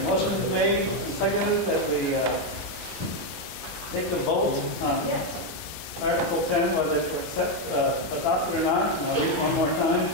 Motion is made, seconded, that we uh, take the vote Article 10, whether to accept, uh, adopt it or not, and I'll read one more time.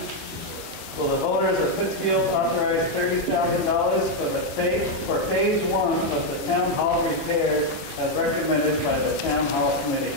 Will the voters of Pittsfield authorize $30,000 for the phase, for phase one of the town hall repairs as recommended by the town hall committee.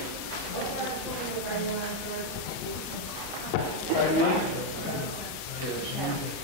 Pardon me?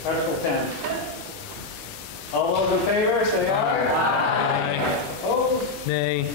Article 10. All those in favor, say aye. Aye. Opposed? Nay.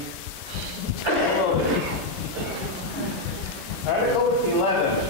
So voted. Article 11.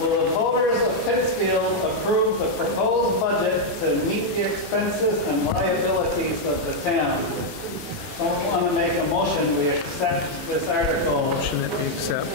Will the voters of Pittsfield approve the proposed budget to meet the expenses and liabilities of the town? Someone want to make a motion, we accept this article. Motion that we accept.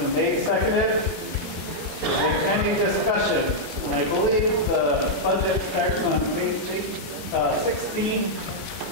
Been made, seconded. Is any discussion? And I believe the budget starts on page eight- uh, 16,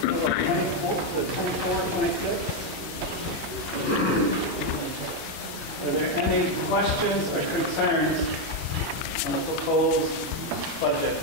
to the 24, the 24, 26. Are there any questions or concerns on the proposed budget?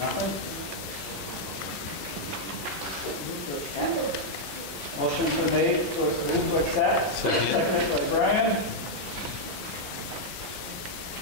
Nothing? Motion's been made to move to accept. Seconded by Brian.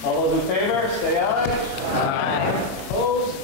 All those in favor, say aye. Aye. Opposed?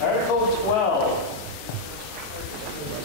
Article 12.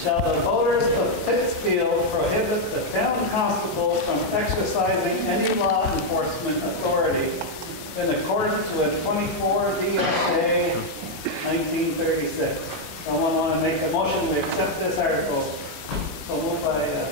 Shall the voters of Pittsfield prohibit the town constable from exercising any law enforcement authority in accordance with 24 VSA 1936? Someone want to make a motion to accept this article? So moved by uh,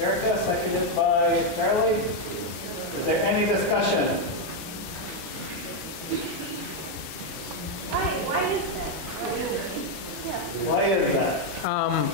Erica, seconded by Charlie. Is there any discussion? Why, why is that? Why is that? Um,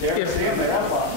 You ever see them? They're outlaws.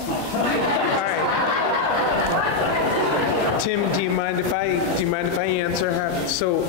Tim, do you mind if I, do you mind if I answer? her? So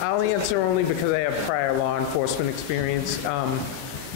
I'll answer only because I have prior law enforcement experience. Um,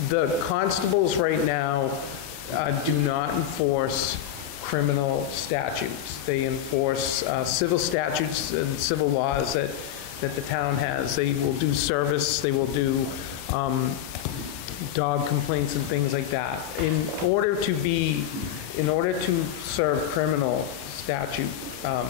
The constables right now uh, do not enforce criminal statutes. They enforce uh, civil statutes and civil laws that, that the town has. They will do service, they will do um, dog complaints and things like that. In order to be, in order to serve criminal statute um,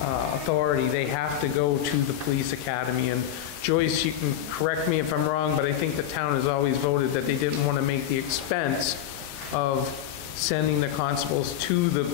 uh, authority, they have to go to the police academy. And Joyce, you can correct me if I'm wrong, but I think the town has always voted that they didn't want to make the expense of sending the constables to the,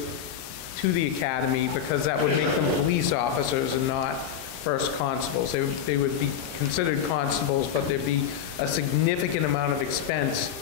to the academy because that would make them police officers and not first constables. They, would- they would be considered constables, but there'd be a significant amount of expense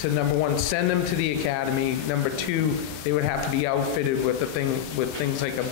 to, number one, send them to the academy. Number two, they would have to be outfitted with the thing, with things like a,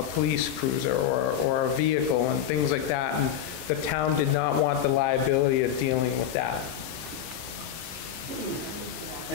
a police cruiser or, or a vehicle and things like that. And the town did not want the liability of dealing with that.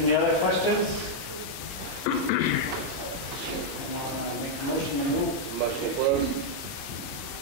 Any other questions? Make a motion to move. Motion to close.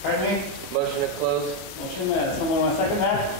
Pardon me? Motion to close. Motion, someone want to second that?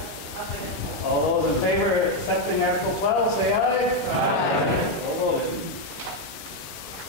All those in favor of accepting Article 12, say aye. Aye. So voted.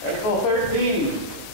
Article 13,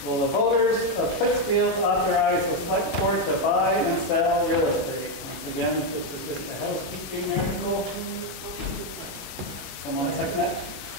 will the voters of Pittsfield authorize the select board to buy and sell real estate? Once again, this is just a housekeeping article. Someone second that?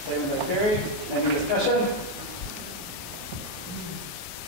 Second by Terry. Any discussion?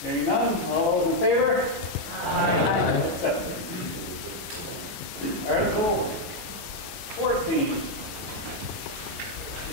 Hearing none, all those in favor? Aye. Accepted. Article 14.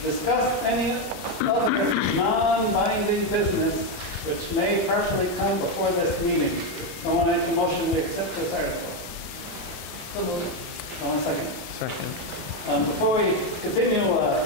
Discuss any other non-binding business which may partially come before this meeting. Someone make a motion to accept this article. So moved. One second. Second. Um, Before we continue, uh,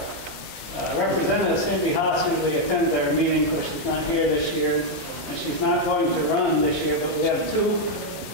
uh, Representative Sandy Haas usually attends our meeting, but she's not here this year, and she's not going to run this year, but we have two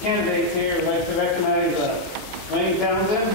candidates here. I'd like to recognize uh, Wayne Townsend.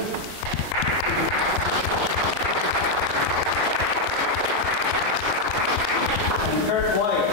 And Kirk White.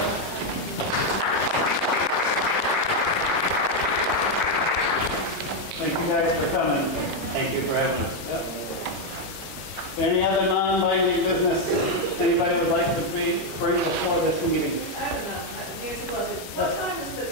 Thank you guys for coming. Thank you for having us. Yep. Is there Any other non-binding business anybody would like to be, bring before this meeting? I don't know, Nancy Pelosi, what time is the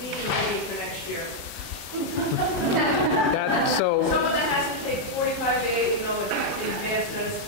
meeting ready for next year? That, so, Someone that has to take 45 days, you know, in advance notice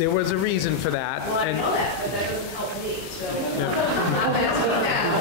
There was a reason for that. Well, I and- know that, but that doesn't help me, so I'm asking now.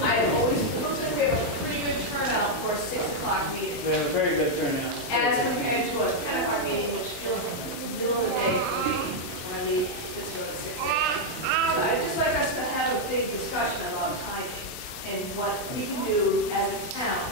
I always, looks like we have a pretty good turnout for a six o'clock meeting. We have a very good turnout. As compared to a ten o'clock meeting, which feels like the middle of the day for me, when I leave this room at six. So I'd just like us to have a big discussion about timing and what we can do as a town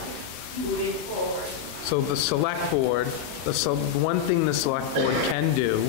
moving forward. So the select board, the, one thing the select board can do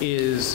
is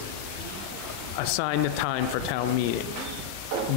assign the time for town meeting.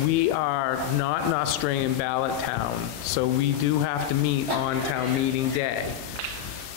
We are not an Australian ballot town, so we do have to meet on town meeting day.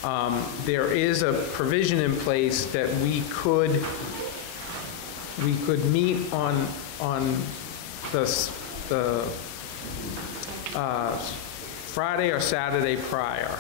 Um, There is a provision in place that we could, we could meet on, on the, the uh, Friday or Saturday prior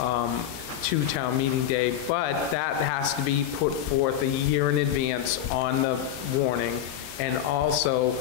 um, to town meeting day, but that has to be put forth a year in advance on the warning. And also,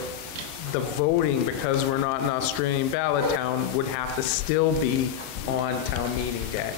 the voting, because we're not an Australian ballot town, would have to still be on town meeting day.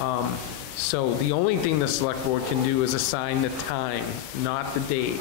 Um, So the only thing the select board can do is assign the time, not the date.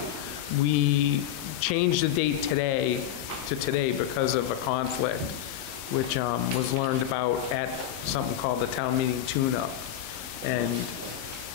We changed the date today to today because of a conflict, which um, was learned about at something called the town meeting tune-up. And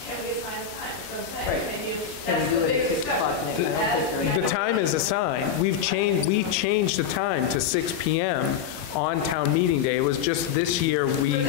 Can we time for the Right. Can you, Can that's we do the it big at six o'clock I don't think the time is assigned. We've changed, we changed the time to 6 PM on town meeting day. It was just this year, we,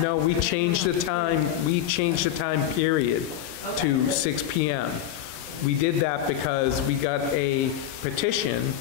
no, we changed the time, we changed the time period to 6 PM. We did that because we got a petition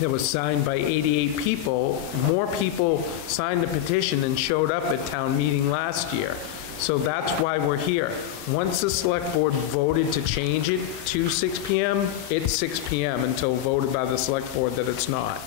that was signed by 88 people. More people signed the petition than showed up at town meeting last year. So that's why we're here. Once the select board voted to change it to 6 PM, it's 6 PM until voted by the select board that it's not.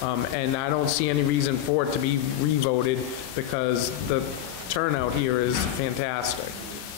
Um, And I don't see any reason for it to be revoted because the turnout here is fantastic.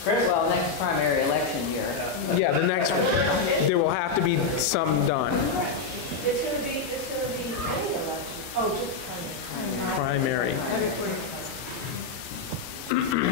Well, next primary election year. Yeah, the next, there will have to be some done. It's gonna be, it's gonna be any election. Oh, just primary. Primary.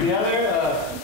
Any other, uh,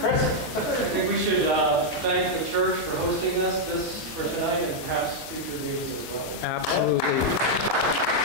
Chris? I think we should uh, thank the church for hosting us this for tonight and perhaps future meetings as well. Absolutely.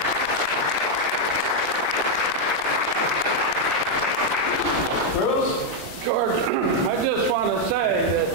Bruce? George, I just want to say that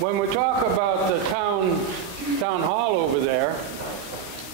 when we talk about the town, town hall over there,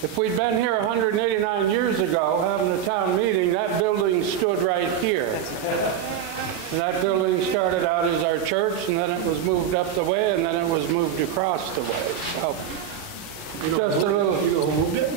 if we'd been here 189 years ago having a town meeting, that building stood right here. And that building started out as our church, and then it was moved up the way, and then it was moved across the way. So, just a little. You know who moved it?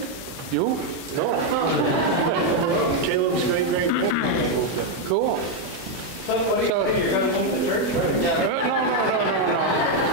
You? No. Caleb's great great grandfather moved it. Cool. So what do you think, you're gonna move the church? Uh, No, no, no, no, no.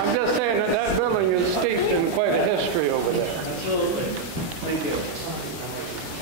I'm just saying that that building is steeped in quite a history over there. Absolutely. Thank you.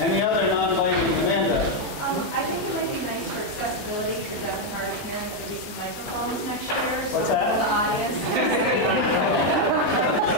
Any other non-binding, Amanda? Um, I think it might be nice for accessibility, because that's hard of hearing, to be some microphones next year. so What's that? The audience.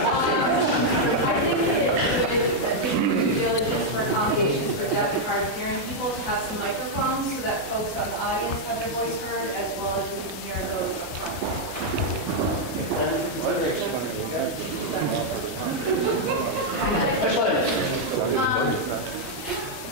Um, I think that it would, that we do due diligence for accommodations for deaf and hard of hearing people to have some microphones, so that folks on the audience have their voice heard, as well as we can hear those up front. Um,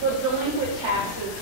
The delinquent taxes,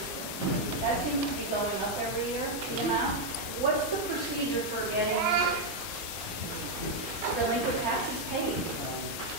that seems to be going up every year, the amount. What's the procedure for getting delinquent taxes paid?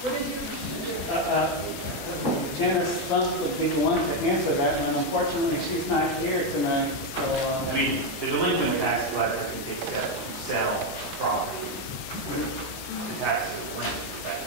What is your procedure? Uh, uh, Janice Lund would be the one to answer that, and unfortunately, she's not here tonight, so, uh, I mean, the delinquent tax collector can take that, sell property. The tax is delinquent, that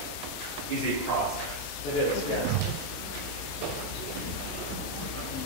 is a process. it is, yes.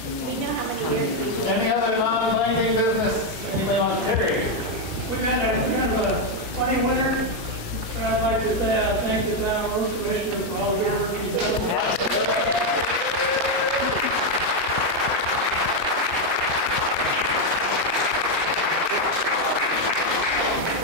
Do we know how many years these? Any other non-binding business anybody want to carry? We've had a kind of a funny winter, but I'd like to say I thank the town road commissioner for all their work he's done.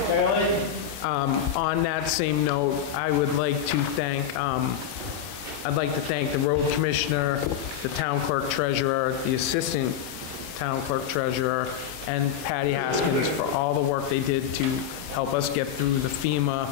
Barely? Um, On that same note, I would like to thank, um, I'd like to thank the road commissioner, the town clerk treasurer, the assistant town clerk treasurer, and Patty Haskins for all the work they did to help us get through the FEMA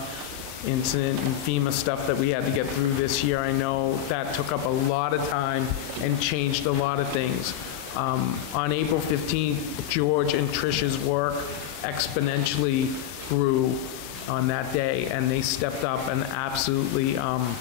incident and FEMA stuff that we had to get through this year. I know that took up a lot of time and changed a lot of things. Um, On April 15th, George and Trish's work exponentially grew on that day, and they stepped up and absolutely um,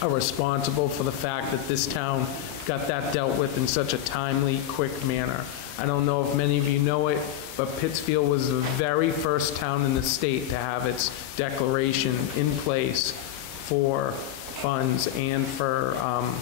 are responsible for the fact that this town got that dealt with in such a timely, quick manner. I don't know if many of you know it, but Pittsfield was the very first town in the state to have its declaration in place for funds and for, um,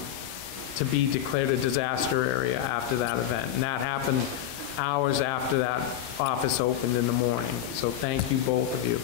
to be declared a disaster area after that event. And that happened hours after that office opened in the morning. So thank you, both of you.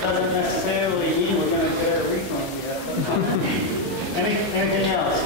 Doesn't necessarily mean we're gonna get a refund yet. Any, anything else?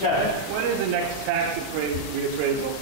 Jeff? When is the next tax appraisal, reappraisal?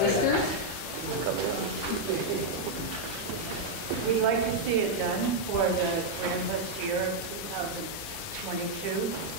Listeners? We'd like to see it done for the grand list year of 2022.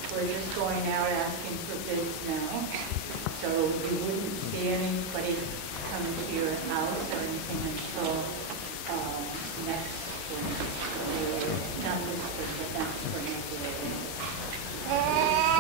We're just going out asking for bids now. So you wouldn't see anybody come to your house or anything until uh, next spring. Or Not this spring, but next spring.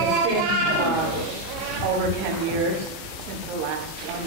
It's been uh, over 10 years since the last one.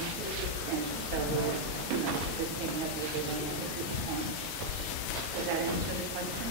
And so, you know, the thing that we're doing at this point. Does that answer the question?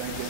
Thank you.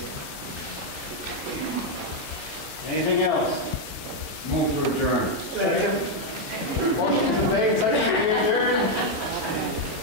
Anything else? Move to adjourn. Motion's been made, second to adjourn.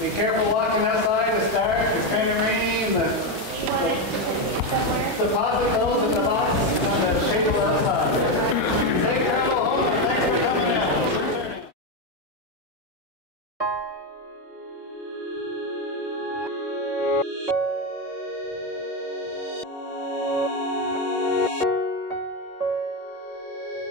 Be careful walking outside to start, it's kind of raining, the deposit the the shingle outside.